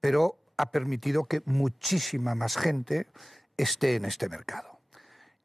pero ha permitido que muchísima más gente esté en este mercado.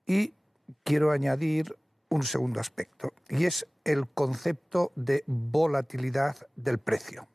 Y quiero añadir un segundo aspecto, y es el concepto de volatilidad del precio.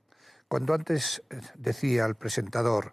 Cuando antes eh, decía el presentador,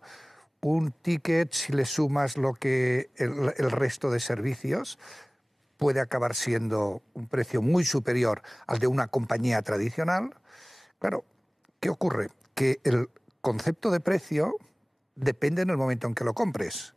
un ticket, si le sumas lo que el, el resto de servicios, puede acabar siendo un precio muy superior al de una compañía tradicional. Claro, ¿qué ocurre? Que el concepto de precio depende en el momento en que lo compres.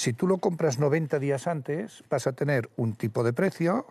Si tú lo compras 90 días antes, vas a tener un tipo de precio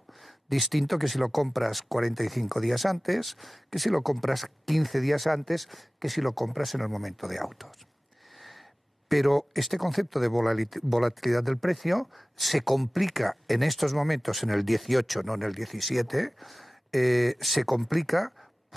distinto que si lo compras 45 días antes, que si lo compras 15 días antes, que si lo compras en el momento de autos. Pero este concepto de volatilidad del precio se complica en estos momentos, en el 18, no en el 17, eh, se complica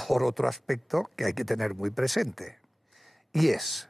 por otro aspecto que hay que tener muy presente. Y es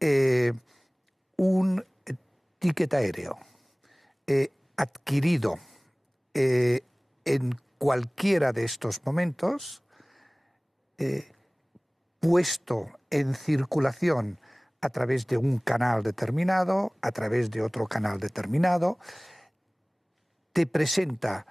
eh, un ticket aéreo eh, adquirido en cualquiera de estos momentos, puesto en circulación a través de un canal determinado, a través de otro canal determinado, te presenta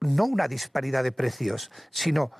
no una disparidad de precios, sino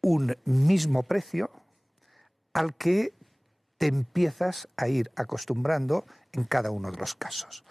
un mismo precio al que te empiezas a ir acostumbrando en cada uno de los casos.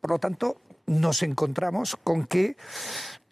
Por lo tanto, nos encontramos con que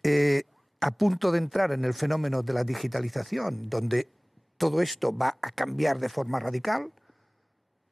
eh, a punto de entrar en el fenómeno de la digitalización, donde todo esto va a cambiar de forma radical,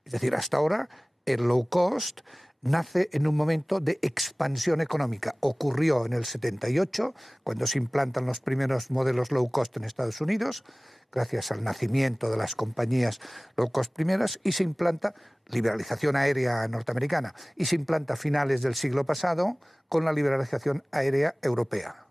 es decir, hasta ahora el low cost nace en un momento de expansión económica. Ocurrió en el 78, cuando se implantan los primeros modelos low cost en Estados Unidos, gracias al nacimiento de las compañías low cost primeras, y se implanta liberalización aérea norteamericana, y se implanta a finales del siglo pasado con la liberalización aérea europea.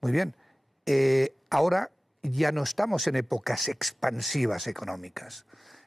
Muy bien, eh, ahora ya no estamos en épocas expansivas económicas.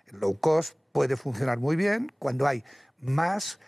El low cost puede funcionar muy bien cuando hay más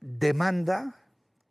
demanda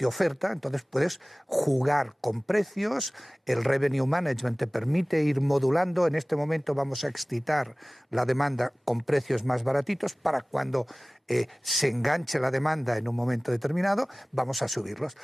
que oferta, entonces puedes jugar con precios, el revenue management te permite ir modulando, en este momento vamos a excitar la demanda con precios más baratitos para cuando eh, se enganche la demanda en un momento determinado, vamos a subirlos.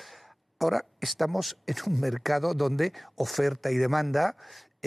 Ahora estamos en un mercado donde oferta y demanda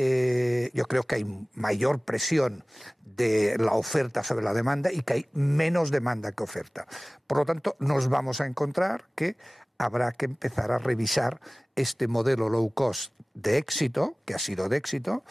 eh, yo creo que hay mayor presión de la oferta sobre la demanda y que hay menos demanda que oferta. Por lo tanto, nos vamos a encontrar que habrá que empezar a revisar este modelo low cost de éxito, que ha sido de éxito,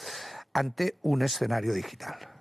ante un escenario digital.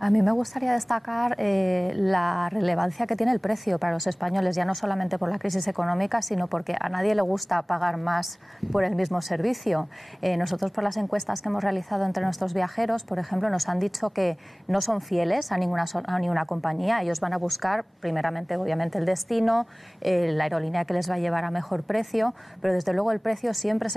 A mí me gustaría destacar eh, la relevancia que tiene el precio para los españoles, ya no solamente por la crisis económica, sino porque a nadie le gusta pagar más por el mismo servicio. Eh, nosotros, por las encuestas que hemos realizado entre nuestros viajeros, por ejemplo, nos han dicho que no son fieles a ninguna, a ninguna compañía. Ellos van a buscar, primeramente, obviamente, el destino, eh, la aerolínea que les va a llevar a mejor precio, pero desde luego el precio siempre es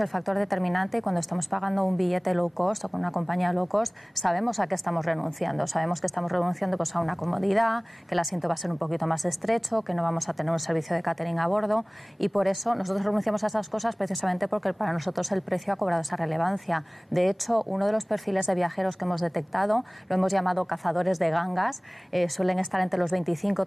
el factor determinante y cuando estamos pagando un billete low cost o con una compañía low cost, sabemos a qué estamos renunciando. Sabemos que estamos renunciando pues, a una comodidad, que el asiento va a ser un poquito más estrecho, que no vamos a tener un servicio de catering a bordo y por eso nosotros renunciamos a esas cosas precisamente porque para nosotros el precio ha cobrado esa relevancia. De hecho, uno de los perfiles de viajeros que hemos detectado lo hemos llamado cazadores de gangas. Eh, suelen estar entre los 25 y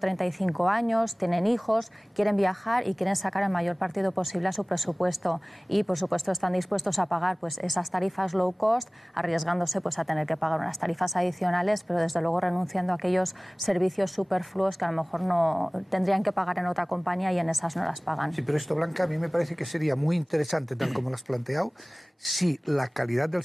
35 años, tienen hijos, quieren viajar y quieren sacar el mayor partido posible a su presupuesto y por supuesto están dispuestos a pagar pues, esas tarifas low cost, arriesgándose pues, a tener que pagar unas tarifas adicionales, pero desde luego renunciando a aquellos servicios superfluos que a lo mejor no tendrían que pagar en otra compañía y en esas no las pagan. Sí, pero esto, Blanca, a mí me parece que sería muy interesante, tal como lo has planteado, si la calidad del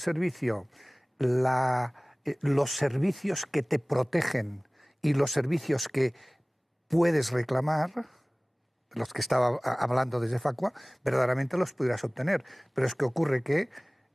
servicio, la, eh, los servicios que te protegen y los servicios que puedes reclamar, los que estaba hablando desde Facua, verdaderamente los pudieras obtener. Pero es que ocurre que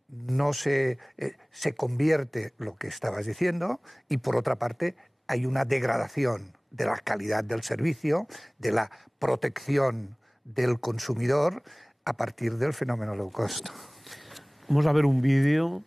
no se, eh, se convierte lo que estabas diciendo y por otra parte hay una degradación de la calidad del servicio, de la protección del consumidor a partir del fenómeno low cost. Vamos a ver un vídeo,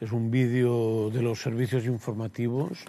es un vídeo de los servicios informativos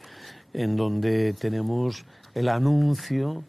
en donde tenemos el anuncio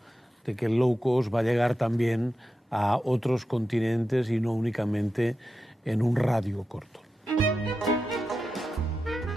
de que el low cost va a llegar también a otros continentes y no únicamente en un radio corto.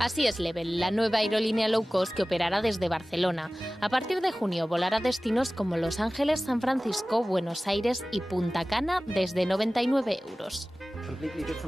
Así es Level, la nueva aerolínea low cost que operará desde Barcelona. A partir de junio volará destinos como Los Ángeles, San Francisco, Buenos Aires y Punta Cana desde 99 euros.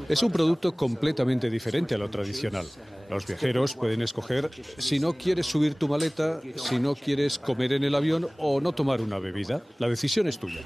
Es un producto completamente diferente a lo tradicional. Los viajeros pueden escoger si no quieres subir tu maleta, si no quieres comer en el avión o no tomar una bebida. La decisión es tuya.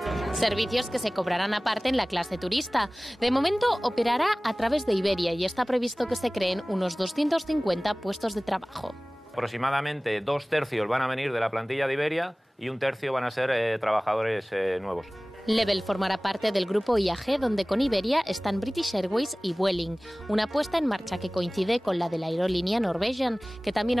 Servicios que se cobrarán aparte en la clase turista. De momento operará a través de Iberia y está previsto que se creen unos 250 puestos de trabajo. Aproximadamente dos tercios van a venir de la plantilla de Iberia y un tercio van a ser eh, trabajadores eh, nuevos. Level formará parte del grupo IAG, donde con Iberia están British Airways y Vueling, una puesta en marcha que coincide con la de la aerolínea Norwegian, que también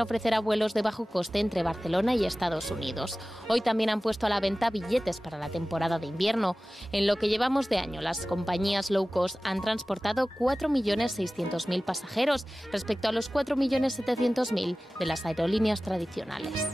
ofrecerá vuelos de bajo coste entre Barcelona y Estados Unidos. Hoy también han puesto a la venta billetes para la temporada de invierno. En lo que llevamos de año, las compañías low cost han transportado 4.600.000 pasajeros respecto a los 4.700.000 de las aerolíneas tradicionales.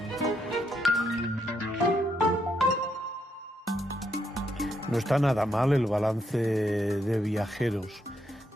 No está nada mal el balance de viajeros.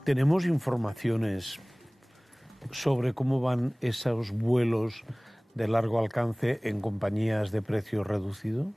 ¿Tenemos informaciones sobre cómo van esos vuelos de largo alcance en compañías de precio reducido?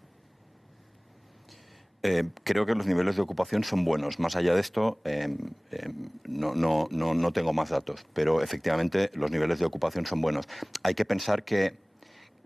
Eh, creo que los niveles de ocupación son buenos. Más allá de esto, eh, eh, no, no, no, no, tengo más datos, pero efectivamente los niveles de ocupación son buenos. Hay que pensar que,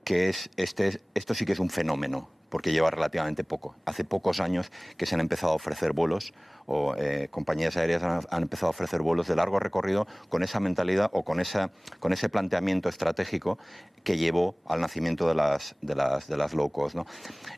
que es, este, esto sí que es un fenómeno porque lleva relativamente poco. Hace pocos años que se han empezado a ofrecer vuelos o eh, compañías aéreas han, empezado a ofrecer vuelos de largo recorrido con esa mentalidad o con, esa, con ese planteamiento estratégico que llevó al nacimiento de las, de las, de las low cost. ¿no?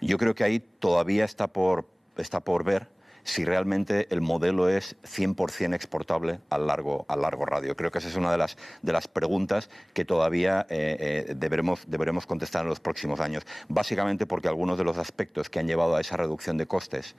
Yo creo que ahí todavía está por, está por ver si realmente el modelo es 100% exportable al largo, al largo radio. Creo que esa es una de las, de las preguntas que todavía eh, eh, deberemos, deberemos contestar en los próximos años. Básicamente porque algunos de los aspectos que han llevado a esa reducción de costes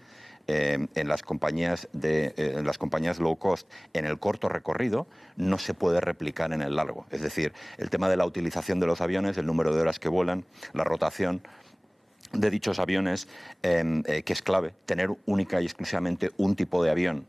eh, en, las compañías de, en las compañías low cost en el corto recorrido no se puede replicar en el largo. Es decir, el tema de la utilización de los aviones, el número de horas que vuelan, la rotación, de dichos aviones, em, eh, que es clave. Tener única y exclusivamente un tipo de avión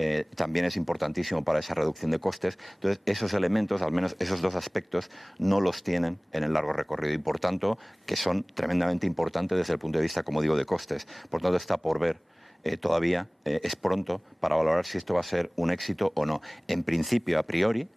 eh, también es importantísimo para esa reducción de costes. Entonces, esos elementos, al menos esos dos aspectos, no los tienen en el largo recorrido y, por tanto, que son tremendamente importantes desde el punto de vista, como digo, de costes. Por tanto, está por ver. Eh, todavía es pronto para valorar si esto va a ser un éxito o no. En principio, a priori,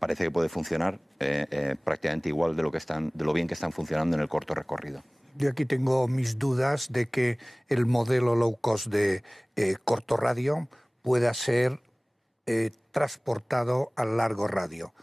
parece que puede funcionar prácticamente igual de lo, que están, de lo bien que están funcionando en el corto recorrido yo aquí tengo mis dudas de que el modelo low cost de eh, corto radio pueda ser eh, transportado al largo radio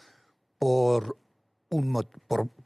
por,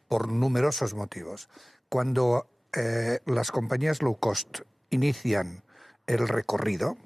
por, numerosos motivos. Cuando eh, las compañías low cost inician el recorrido,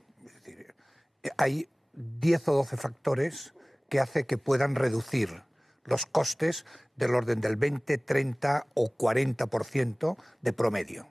hay 10 o 12 factores que hacen que puedan reducir los costes del orden del 20, 30 o 40% de promedio.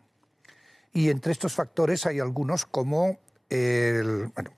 Y entre estos factores hay algunos como el, bueno,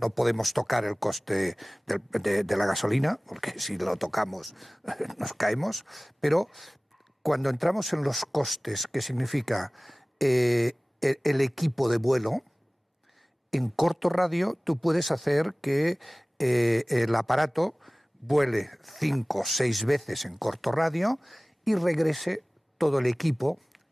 no podemos tocar el coste de, la gasolina, porque si lo tocamos nos caemos, pero cuando entramos en los costes, que significa eh, el, equipo de vuelo, en corto radio tú puedes hacer que eh, el aparato vuele cinco o seis veces en corto radio y regrese todo el equipo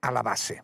a la base,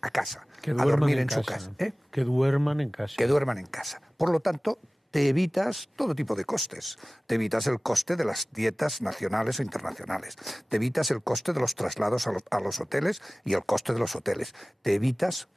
a casa, a dormir en, su casa. ¿eh? Que duerman en casa. Que duerman en casa. Por lo tanto, te evitas todo tipo de costes. Te evitas el coste de las dietas nacionales o internacionales. Te evitas el coste de los traslados a, los hoteles y el coste de los hoteles. Te evitas...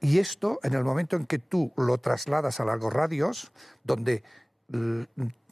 Y esto, en el momento en que tú lo trasladas a largos radios, donde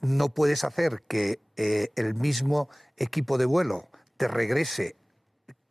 no puedes hacer que eh, el mismo equipo de vuelo te regrese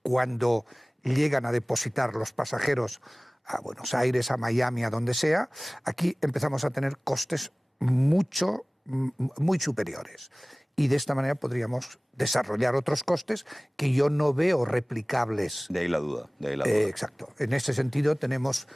cuando llegan a depositar los pasajeros a Buenos Aires, a Miami, a donde sea, aquí empezamos a tener costes mucho, muy superiores. Y de esta manera podríamos desarrollar otros costes que yo no veo replicables. De ahí la duda. De ahí la duda. Eh, exacto. En ese sentido tenemos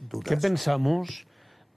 dudas. ¿Qué pensamos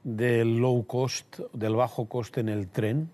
del low cost, del bajo coste en el tren,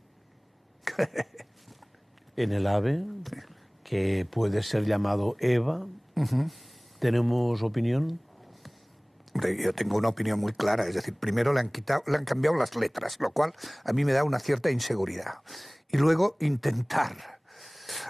en el AVE, que puede ser llamado EVA. ¿Tenemos opinión? Yo tengo una opinión muy clara, es decir, primero le han, quitado, le han cambiado las letras, lo cual a mí me da una cierta inseguridad. Y luego intentar,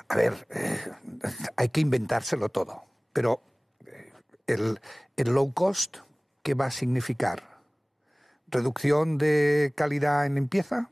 a ver, eh, hay que inventárselo todo, pero eh, el, el low cost, ¿qué va a significar? ¿Reducción de calidad en limpieza?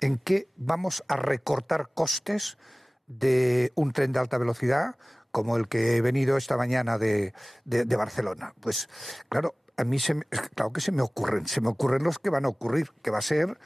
¿En, qué vamos a recortar costes de un tren de alta velocidad como el que he venido esta mañana de, Barcelona? Pues claro, a mí se claro que se me ocurren, se me ocurren los que van a ocurrir, que va a ser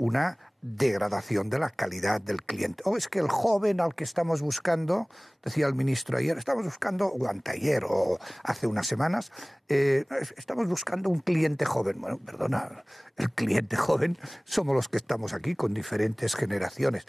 una degradación de la calidad del cliente. O es que el joven al que estamos buscando, decía el ministro ayer, estamos buscando, o anteayer o hace unas semanas, eh, estamos buscando un cliente joven. Bueno, perdona, el cliente joven somos los que estamos aquí con diferentes generaciones.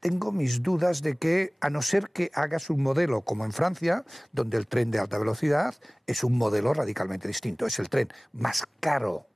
Tengo mis dudas de que, a no ser que hagas un modelo como en Francia, donde el tren de alta velocidad es un modelo radicalmente distinto, es el tren más caro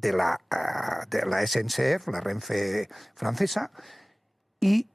de la, ah, de la SNCF, la Renfe francesa, y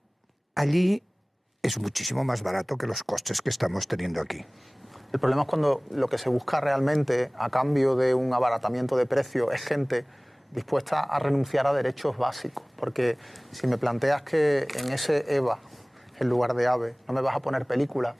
allí es muchísimo más barato que los costes que estamos teniendo aquí. El problema es cuando lo que se busca realmente a cambio de un abaratamiento de precio es gente dispuesta a renunciar a derechos básicos. Porque si me planteas que en ese EVA, en lugar de AVE, no me vas a poner película,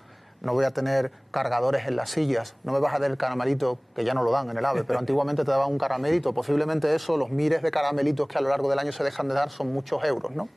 no voy a tener cargadores en las sillas, no me vas a dar el caramelito, que ya no lo dan en el AVE, pero antiguamente te daban un caramelito, posiblemente eso, los miles de caramelitos que a lo largo del año se dejan de dar son muchos euros, ¿no?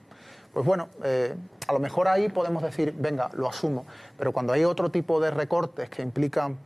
Pues bueno, eh, a lo mejor ahí podemos decir, venga, lo asumo, pero cuando hay otro tipo de recortes que implican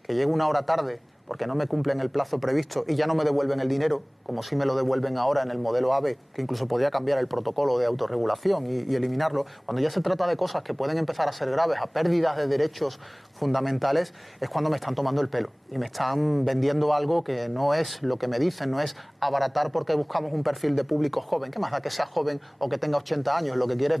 que llegue una hora tarde porque no me cumplen el plazo previsto y ya no me devuelven el dinero, como si me lo devuelven ahora en el modelo AVE, que incluso podría cambiar el protocolo de autorregulación y, eliminarlo, cuando ya se trata de cosas que pueden empezar a ser graves, a pérdidas de derechos fundamentales, es cuando me están tomando el pelo y me están vendiendo algo que no es lo que me dicen, no es abaratar porque buscamos un perfil de público joven, ¿qué más da que sea joven o que tenga 80 años? Lo que quiere es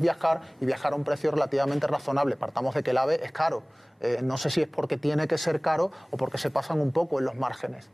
viajar y viajar a un precio relativamente razonable. Partamos de que el AVE es caro eh, no sé si es porque tiene que ser caro o porque se pasan un poco en los márgenes.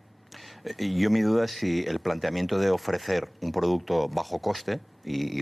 Eh, yo mi duda es si el planteamiento de ofrecer un producto bajo coste y,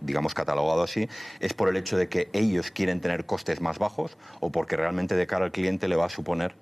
digamos catalogado así es por el hecho de que ellos quieren tener costes más bajos o porque realmente de cara al cliente le va a suponer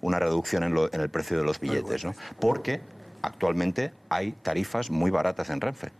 una reducción en, el precio de los billetes, ¿no? Porque actualmente hay tarifas muy baratas en Renfe.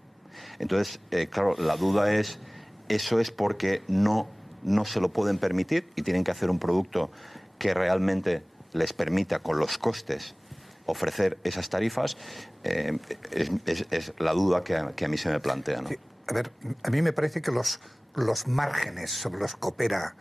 Entonces, eh, claro, la duda es, ¿eso es porque no no se lo pueden permitir y tienen que hacer un producto que realmente les permita con los costes ofrecer esas tarifas, eh, es, la duda que a, mí se me plantea. a ver, a mí me parece que los, los márgenes sobre los que opera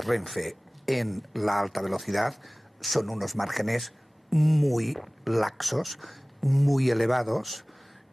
Renfe en la alta velocidad son unos márgenes muy laxos, muy elevados,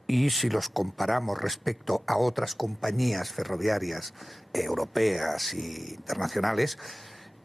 y si los comparamos respecto a otras compañías ferroviarias europeas e internacionales,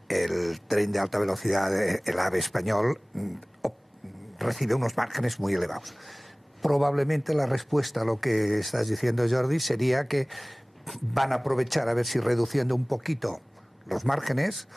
el tren de alta velocidad, el AVE español, mm, recibe unos márgenes muy elevados. Probablemente la respuesta a lo que estás diciendo, Jordi, sería que van a aprovechar a ver si reduciendo un poquito los márgenes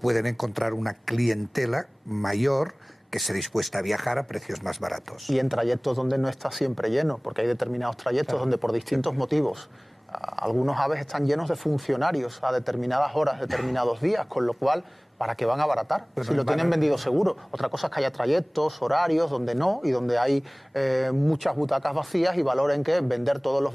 pueden encontrar una clientela mayor que se dispuesta a viajar a precios más baratos. Y en trayectos donde no está siempre lleno, porque hay determinados trayectos donde por distintos motivos algunos aves están llenos de funcionarios a determinadas horas, determinados días, con lo cual ¿para qué van a abaratar? si lo tienen vendido seguro. Otra cosa es que haya trayectos, horarios, donde no, y donde hay eh, muchas butacas vacías y valoren que vender todos los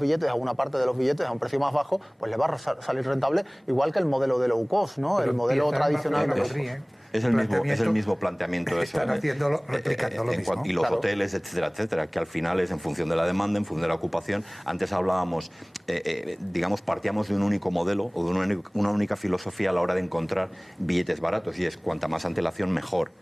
billetes, a una parte de los billetes a un precio más bajo, pues le va a salir rentable, igual que el modelo de low cost, ¿no? el modelo tradicional de es el, mismo, es el mismo planteamiento. Están haciéndolo, eh, replicando lo mismo. Y los hoteles, etcétera, etcétera, que al final es en función de la demanda, en función de la ocupación. Antes hablábamos, eh, eh, digamos, partíamos de un único modelo o de una, una única filosofía a la hora de encontrar billetes baratos y es cuanta más antelación mejor.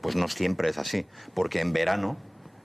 Pues no siempre es así, porque en verano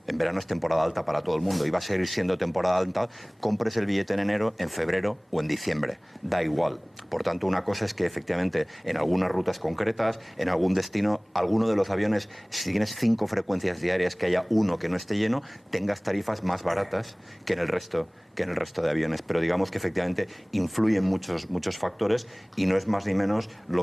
en verano es temporada alta para todo el mundo y va a seguir siendo temporada alta, compres el billete en enero, en febrero o en diciembre. Da igual. Por tanto, una cosa es que efectivamente en algunas rutas concretas, en algún destino, alguno de los aviones, si tienes cinco frecuencias diarias, que haya uno que no esté lleno, tengas tarifas más baratas que en el resto que en el resto de aviones. Pero digamos que efectivamente influyen muchos, muchos factores y no es más ni menos lo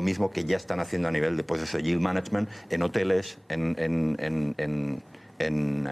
mismo que ya están haciendo a nivel de pues, yield management en hoteles, en, en en, eh, en,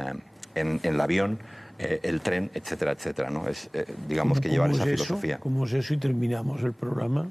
el avión, eh, el tren, etcétera, etcétera. ¿no? Es, eh, digamos que llevar esa filosofía. ¿Cómo es eso y terminamos el programa?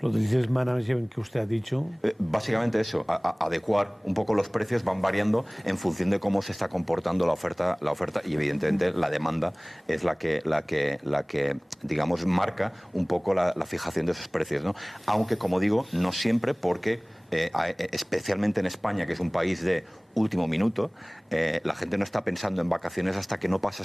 Lo del management que usted ha dicho. Eh, básicamente eso, adecuar un poco los precios van variando en función de cómo se está comportando la oferta, la oferta y evidentemente la demanda es la que, la que, la que digamos, marca un poco la, fijación de esos precios. ¿no? Aunque, como digo, no siempre porque eh, eh, especialmente en España, que es un país de último minuto, la gente no está pensando en vacaciones hasta que no pasa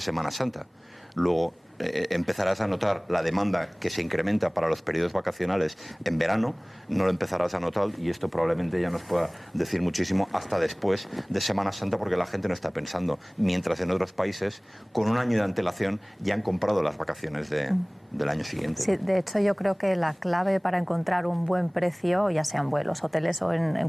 Semana Santa. Luego, eh, empezarás a notar la demanda que se incrementa para los periodos vacacionales en verano, no lo empezarás a notar y esto probablemente ya nos pueda decir muchísimo hasta después de Semana Santa porque la gente no está pensando, mientras en otros países con un año de antelación ya han comprado las vacaciones del año siguiente. Sí, de hecho yo creo que la clave para encontrar un buen precio, ya sea en vuelos, hoteles o en, en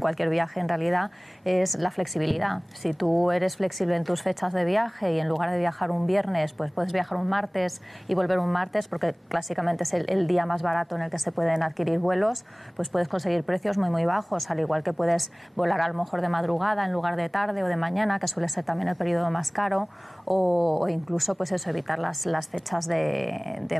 cualquier viaje en realidad, es la flexibilidad. Si tú eres flexible en tus fechas de viaje y en lugar de viajar un viernes, pues puedes viajar un martes y volver un martes, porque clásicamente es el, día más barato en el que se pueden adquirir vuelos, pues puedes conseguir precios muy, muy bajos, al igual que puedes volar a lo mejor de madrugada en lugar de tarde o de mañana, que suele ser también el periodo más caro, o, incluso pues eso, evitar las, las fechas de,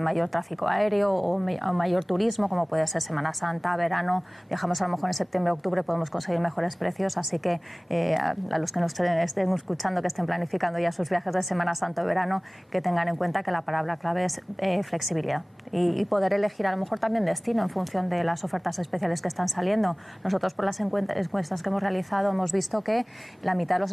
mayor tráfico aéreo o, mayor turismo, como puede ser Semana Santa, verano, viajamos a lo mejor en septiembre, octubre, podemos conseguir mejores precios, así que eh, a, los que nos estén escuchando, que estén planificando ya sus viajes de Semana Santa o verano, que tengan en cuenta que la palabra clave es eh, flexibilidad y, poder elegir a lo mejor también destino en función de las ofertas especiales que están saliendo. Nosotros por las encuestas que hemos realizado hemos visto que la mitad de los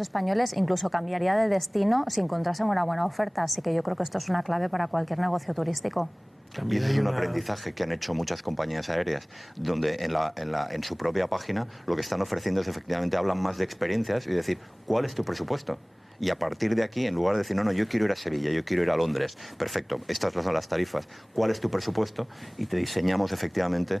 españoles incluso cambiaría de destino si encontrasen una buena oferta, así que yo creo que esto es una clave para cualquier negocio turístico. También hay un aprendizaje que han hecho muchas compañías aéreas, donde en, la, en, la, en, su propia página lo que están ofreciendo es efectivamente hablan más de experiencias y decir, ¿cuál es tu presupuesto? y a partir de aquí, en lugar de decir, no, no, yo quiero ir a Sevilla, yo quiero ir a Londres, perfecto, estas son las tarifas, ¿cuál es tu presupuesto? Y te diseñamos efectivamente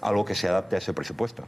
algo que se adapte a ese presupuesto.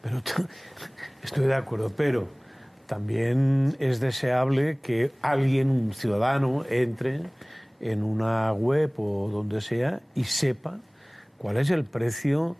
Pero estoy de acuerdo, pero también es deseable que alguien, un ciudadano, entre en una web o donde sea y sepa cuál es el precio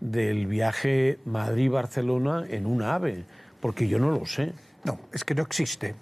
del viaje Madrid-Barcelona en un AVE, porque yo no lo sé. No, es que no existe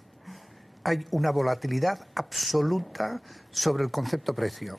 hay una volatilidad absoluta sobre el concepto precio.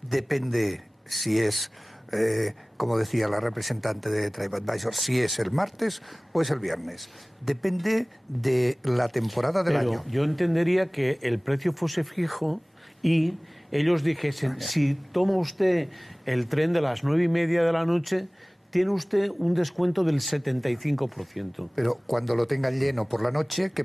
Depende si es, eh, como decía la representante de TripAdvisor, si es el martes o es el viernes. Depende de la temporada del año. Yo entendería que el precio fuese fijo y ellos dijesen, si toma usted el tren de las nueve y media de la noche, tiene usted un descuento del 75%. Pero cuando lo tengan lleno por la noche, ¿qué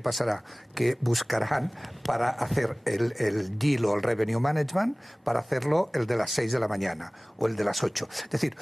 pasará? Que buscarán para hacer el, el deal o el revenue management, para hacerlo el de las 6 de la mañana o el de las 8. Es decir,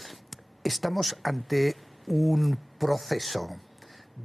estamos ante un proceso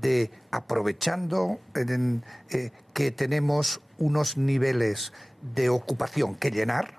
de aprovechando eh, que tenemos unos niveles de ocupación que llenar,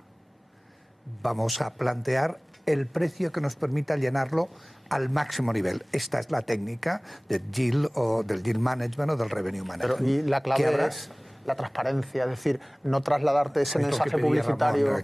vamos a plantear el precio que nos permita llenarlo al máximo nivel. Esta es la técnica del yield o del yield management o del revenue management. y la clave es la transparencia, es decir, no trasladarte ese mensaje publicitario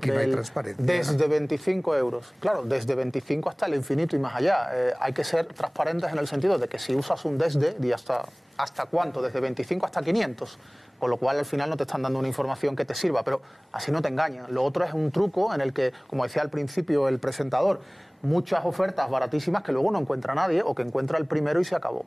desde 25 euros. Claro, desde 25 hasta el infinito y más allá. Eh, hay que ser transparentes en el sentido de que si usas un desde, hasta, hasta cuánto, desde 25 hasta 500 con lo cual al final no te están dando una información que te sirva, pero así no te engañan. Lo otro es un truco en el que, como decía al principio el presentador, muchas ofertas baratísimas que luego no encuentra nadie o que encuentra el primero y se acabó.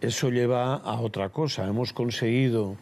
Eso lleva a otra cosa. Hemos conseguido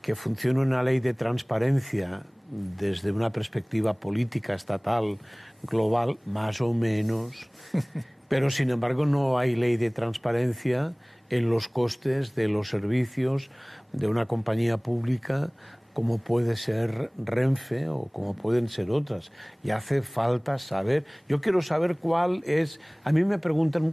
que funcione una ley de transparencia desde una perspectiva política, estatal, global, más o menos, pero sin embargo no hay ley de transparencia en los costes de los servicios de una compañía pública como puede ser Renfe o como pueden ser otras. Y hace falta saber, yo quiero saber cuál es, a mí me preguntan,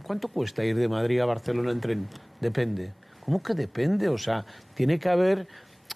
¿cuánto cuesta ir de Madrid a Barcelona en tren? Depende. ¿Cómo que depende? O sea, tiene que haber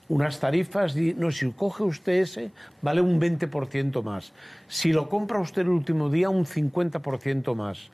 unas tarifas, no, si coge usted ese, vale un 20% más. Si lo compra usted el último día, un 50% más.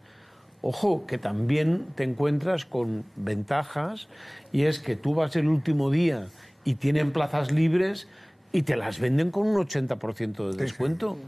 Ojo, que también te encuentras con ventajas y es que tú vas el último día y tienen plazas libres y te las venden con un 80% de descuento.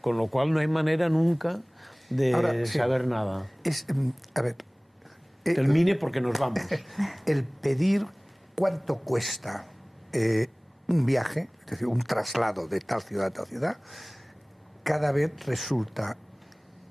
Con lo cual no hay manera nunca de saber nada. Es, mm, a ver. Eh, Termine porque nos vamos. El pedir cuánto cuesta eh, un viaje, es decir, un traslado de tal ciudad a tal ciudad, cada vez resulta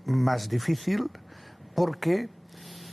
más difícil porque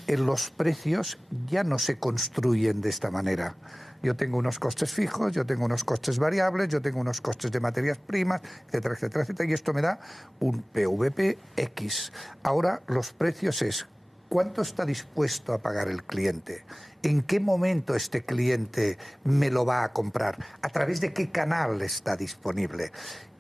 eh, los precios ya no se construyen de esta manera. Yo tengo unos costes fijos, yo tengo unos costes variables, yo tengo unos costes de materias primas, etcétera, etcétera, etcétera, y esto me da un PVP X. Ahora los precios es cuánto está dispuesto a pagar el cliente, en qué momento este cliente me lo va a comprar, a través de qué canal está disponible.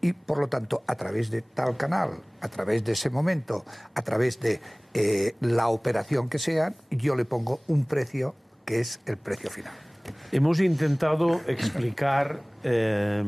Y por lo tanto, a través de tal canal, a través de ese momento, a través de eh, la operación que sea, yo le pongo un precio que es el precio final. Hemos intentado explicar eh,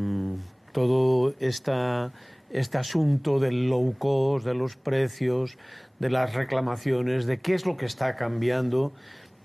todo esta, este asunto del low cost, de los precios, de las reclamaciones, de qué es lo que está cambiando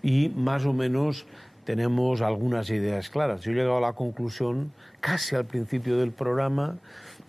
y más o menos tenemos algunas ideas claras. Yo he llegado a la conclusión, casi al principio del programa,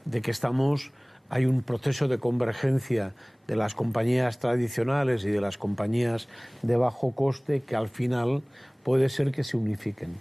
de que estamos, hay un proceso de convergencia de las compañías tradicionales y de las compañías de bajo coste que al final puede ser que se unifiquen.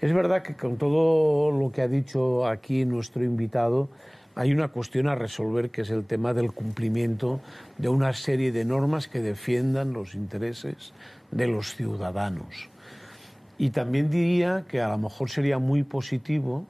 Es verdad que con todo lo que ha dicho aquí nuestro invitado, hay una cuestión a resolver que es el tema del cumplimiento de una serie de normas que defiendan los intereses de los ciudadanos. Y también diría que a lo mejor sería muy positivo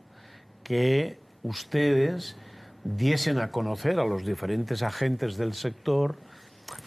que ustedes diesen a conocer a los diferentes agentes del sector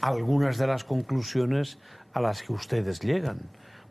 algunas de las conclusiones a las que ustedes llegan,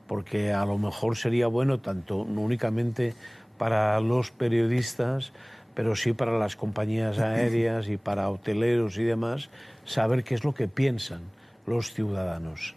porque a lo mejor sería bueno tanto no únicamente para los periodistas, pero sí para las compañías aéreas y para hoteleros y demás, saber qué es lo que piensan los ciudadanos.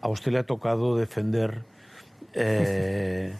A usted le ha tocado defender eh,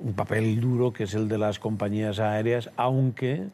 un papel duro que es el de las compañías aéreas, aunque,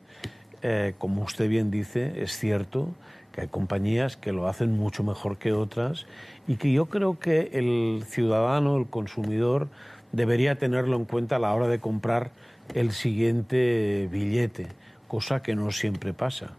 eh, como usted bien dice, es cierto que hay compañías que lo hacen mucho mejor que otras y que yo creo que el ciudadano, el consumidor, debería tenerlo en cuenta a la hora de comprar el siguiente billete, cosa que no siempre pasa.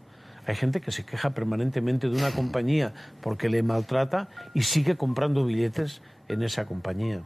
Hay gente que se queja permanentemente de una compañía porque le maltrata y sigue comprando billetes en esa compañía.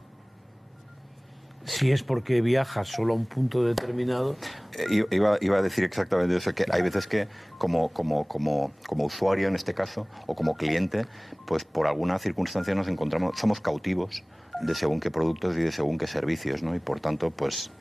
Si es porque viaja solo a un punto determinado. Eh, iba, iba, a decir exactamente eso, que hay veces que como, como, como, como usuario en este caso, o como cliente, pues por alguna circunstancia nos encontramos, somos cautivos de según qué productos y de según qué servicios, ¿no? Y por tanto, pues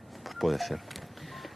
puede ser.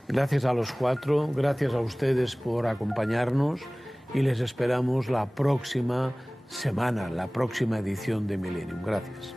Gracias a los cuatro, gracias a ustedes por acompañarnos y les esperamos la próxima semana, la próxima edición de Millennium. Gracias.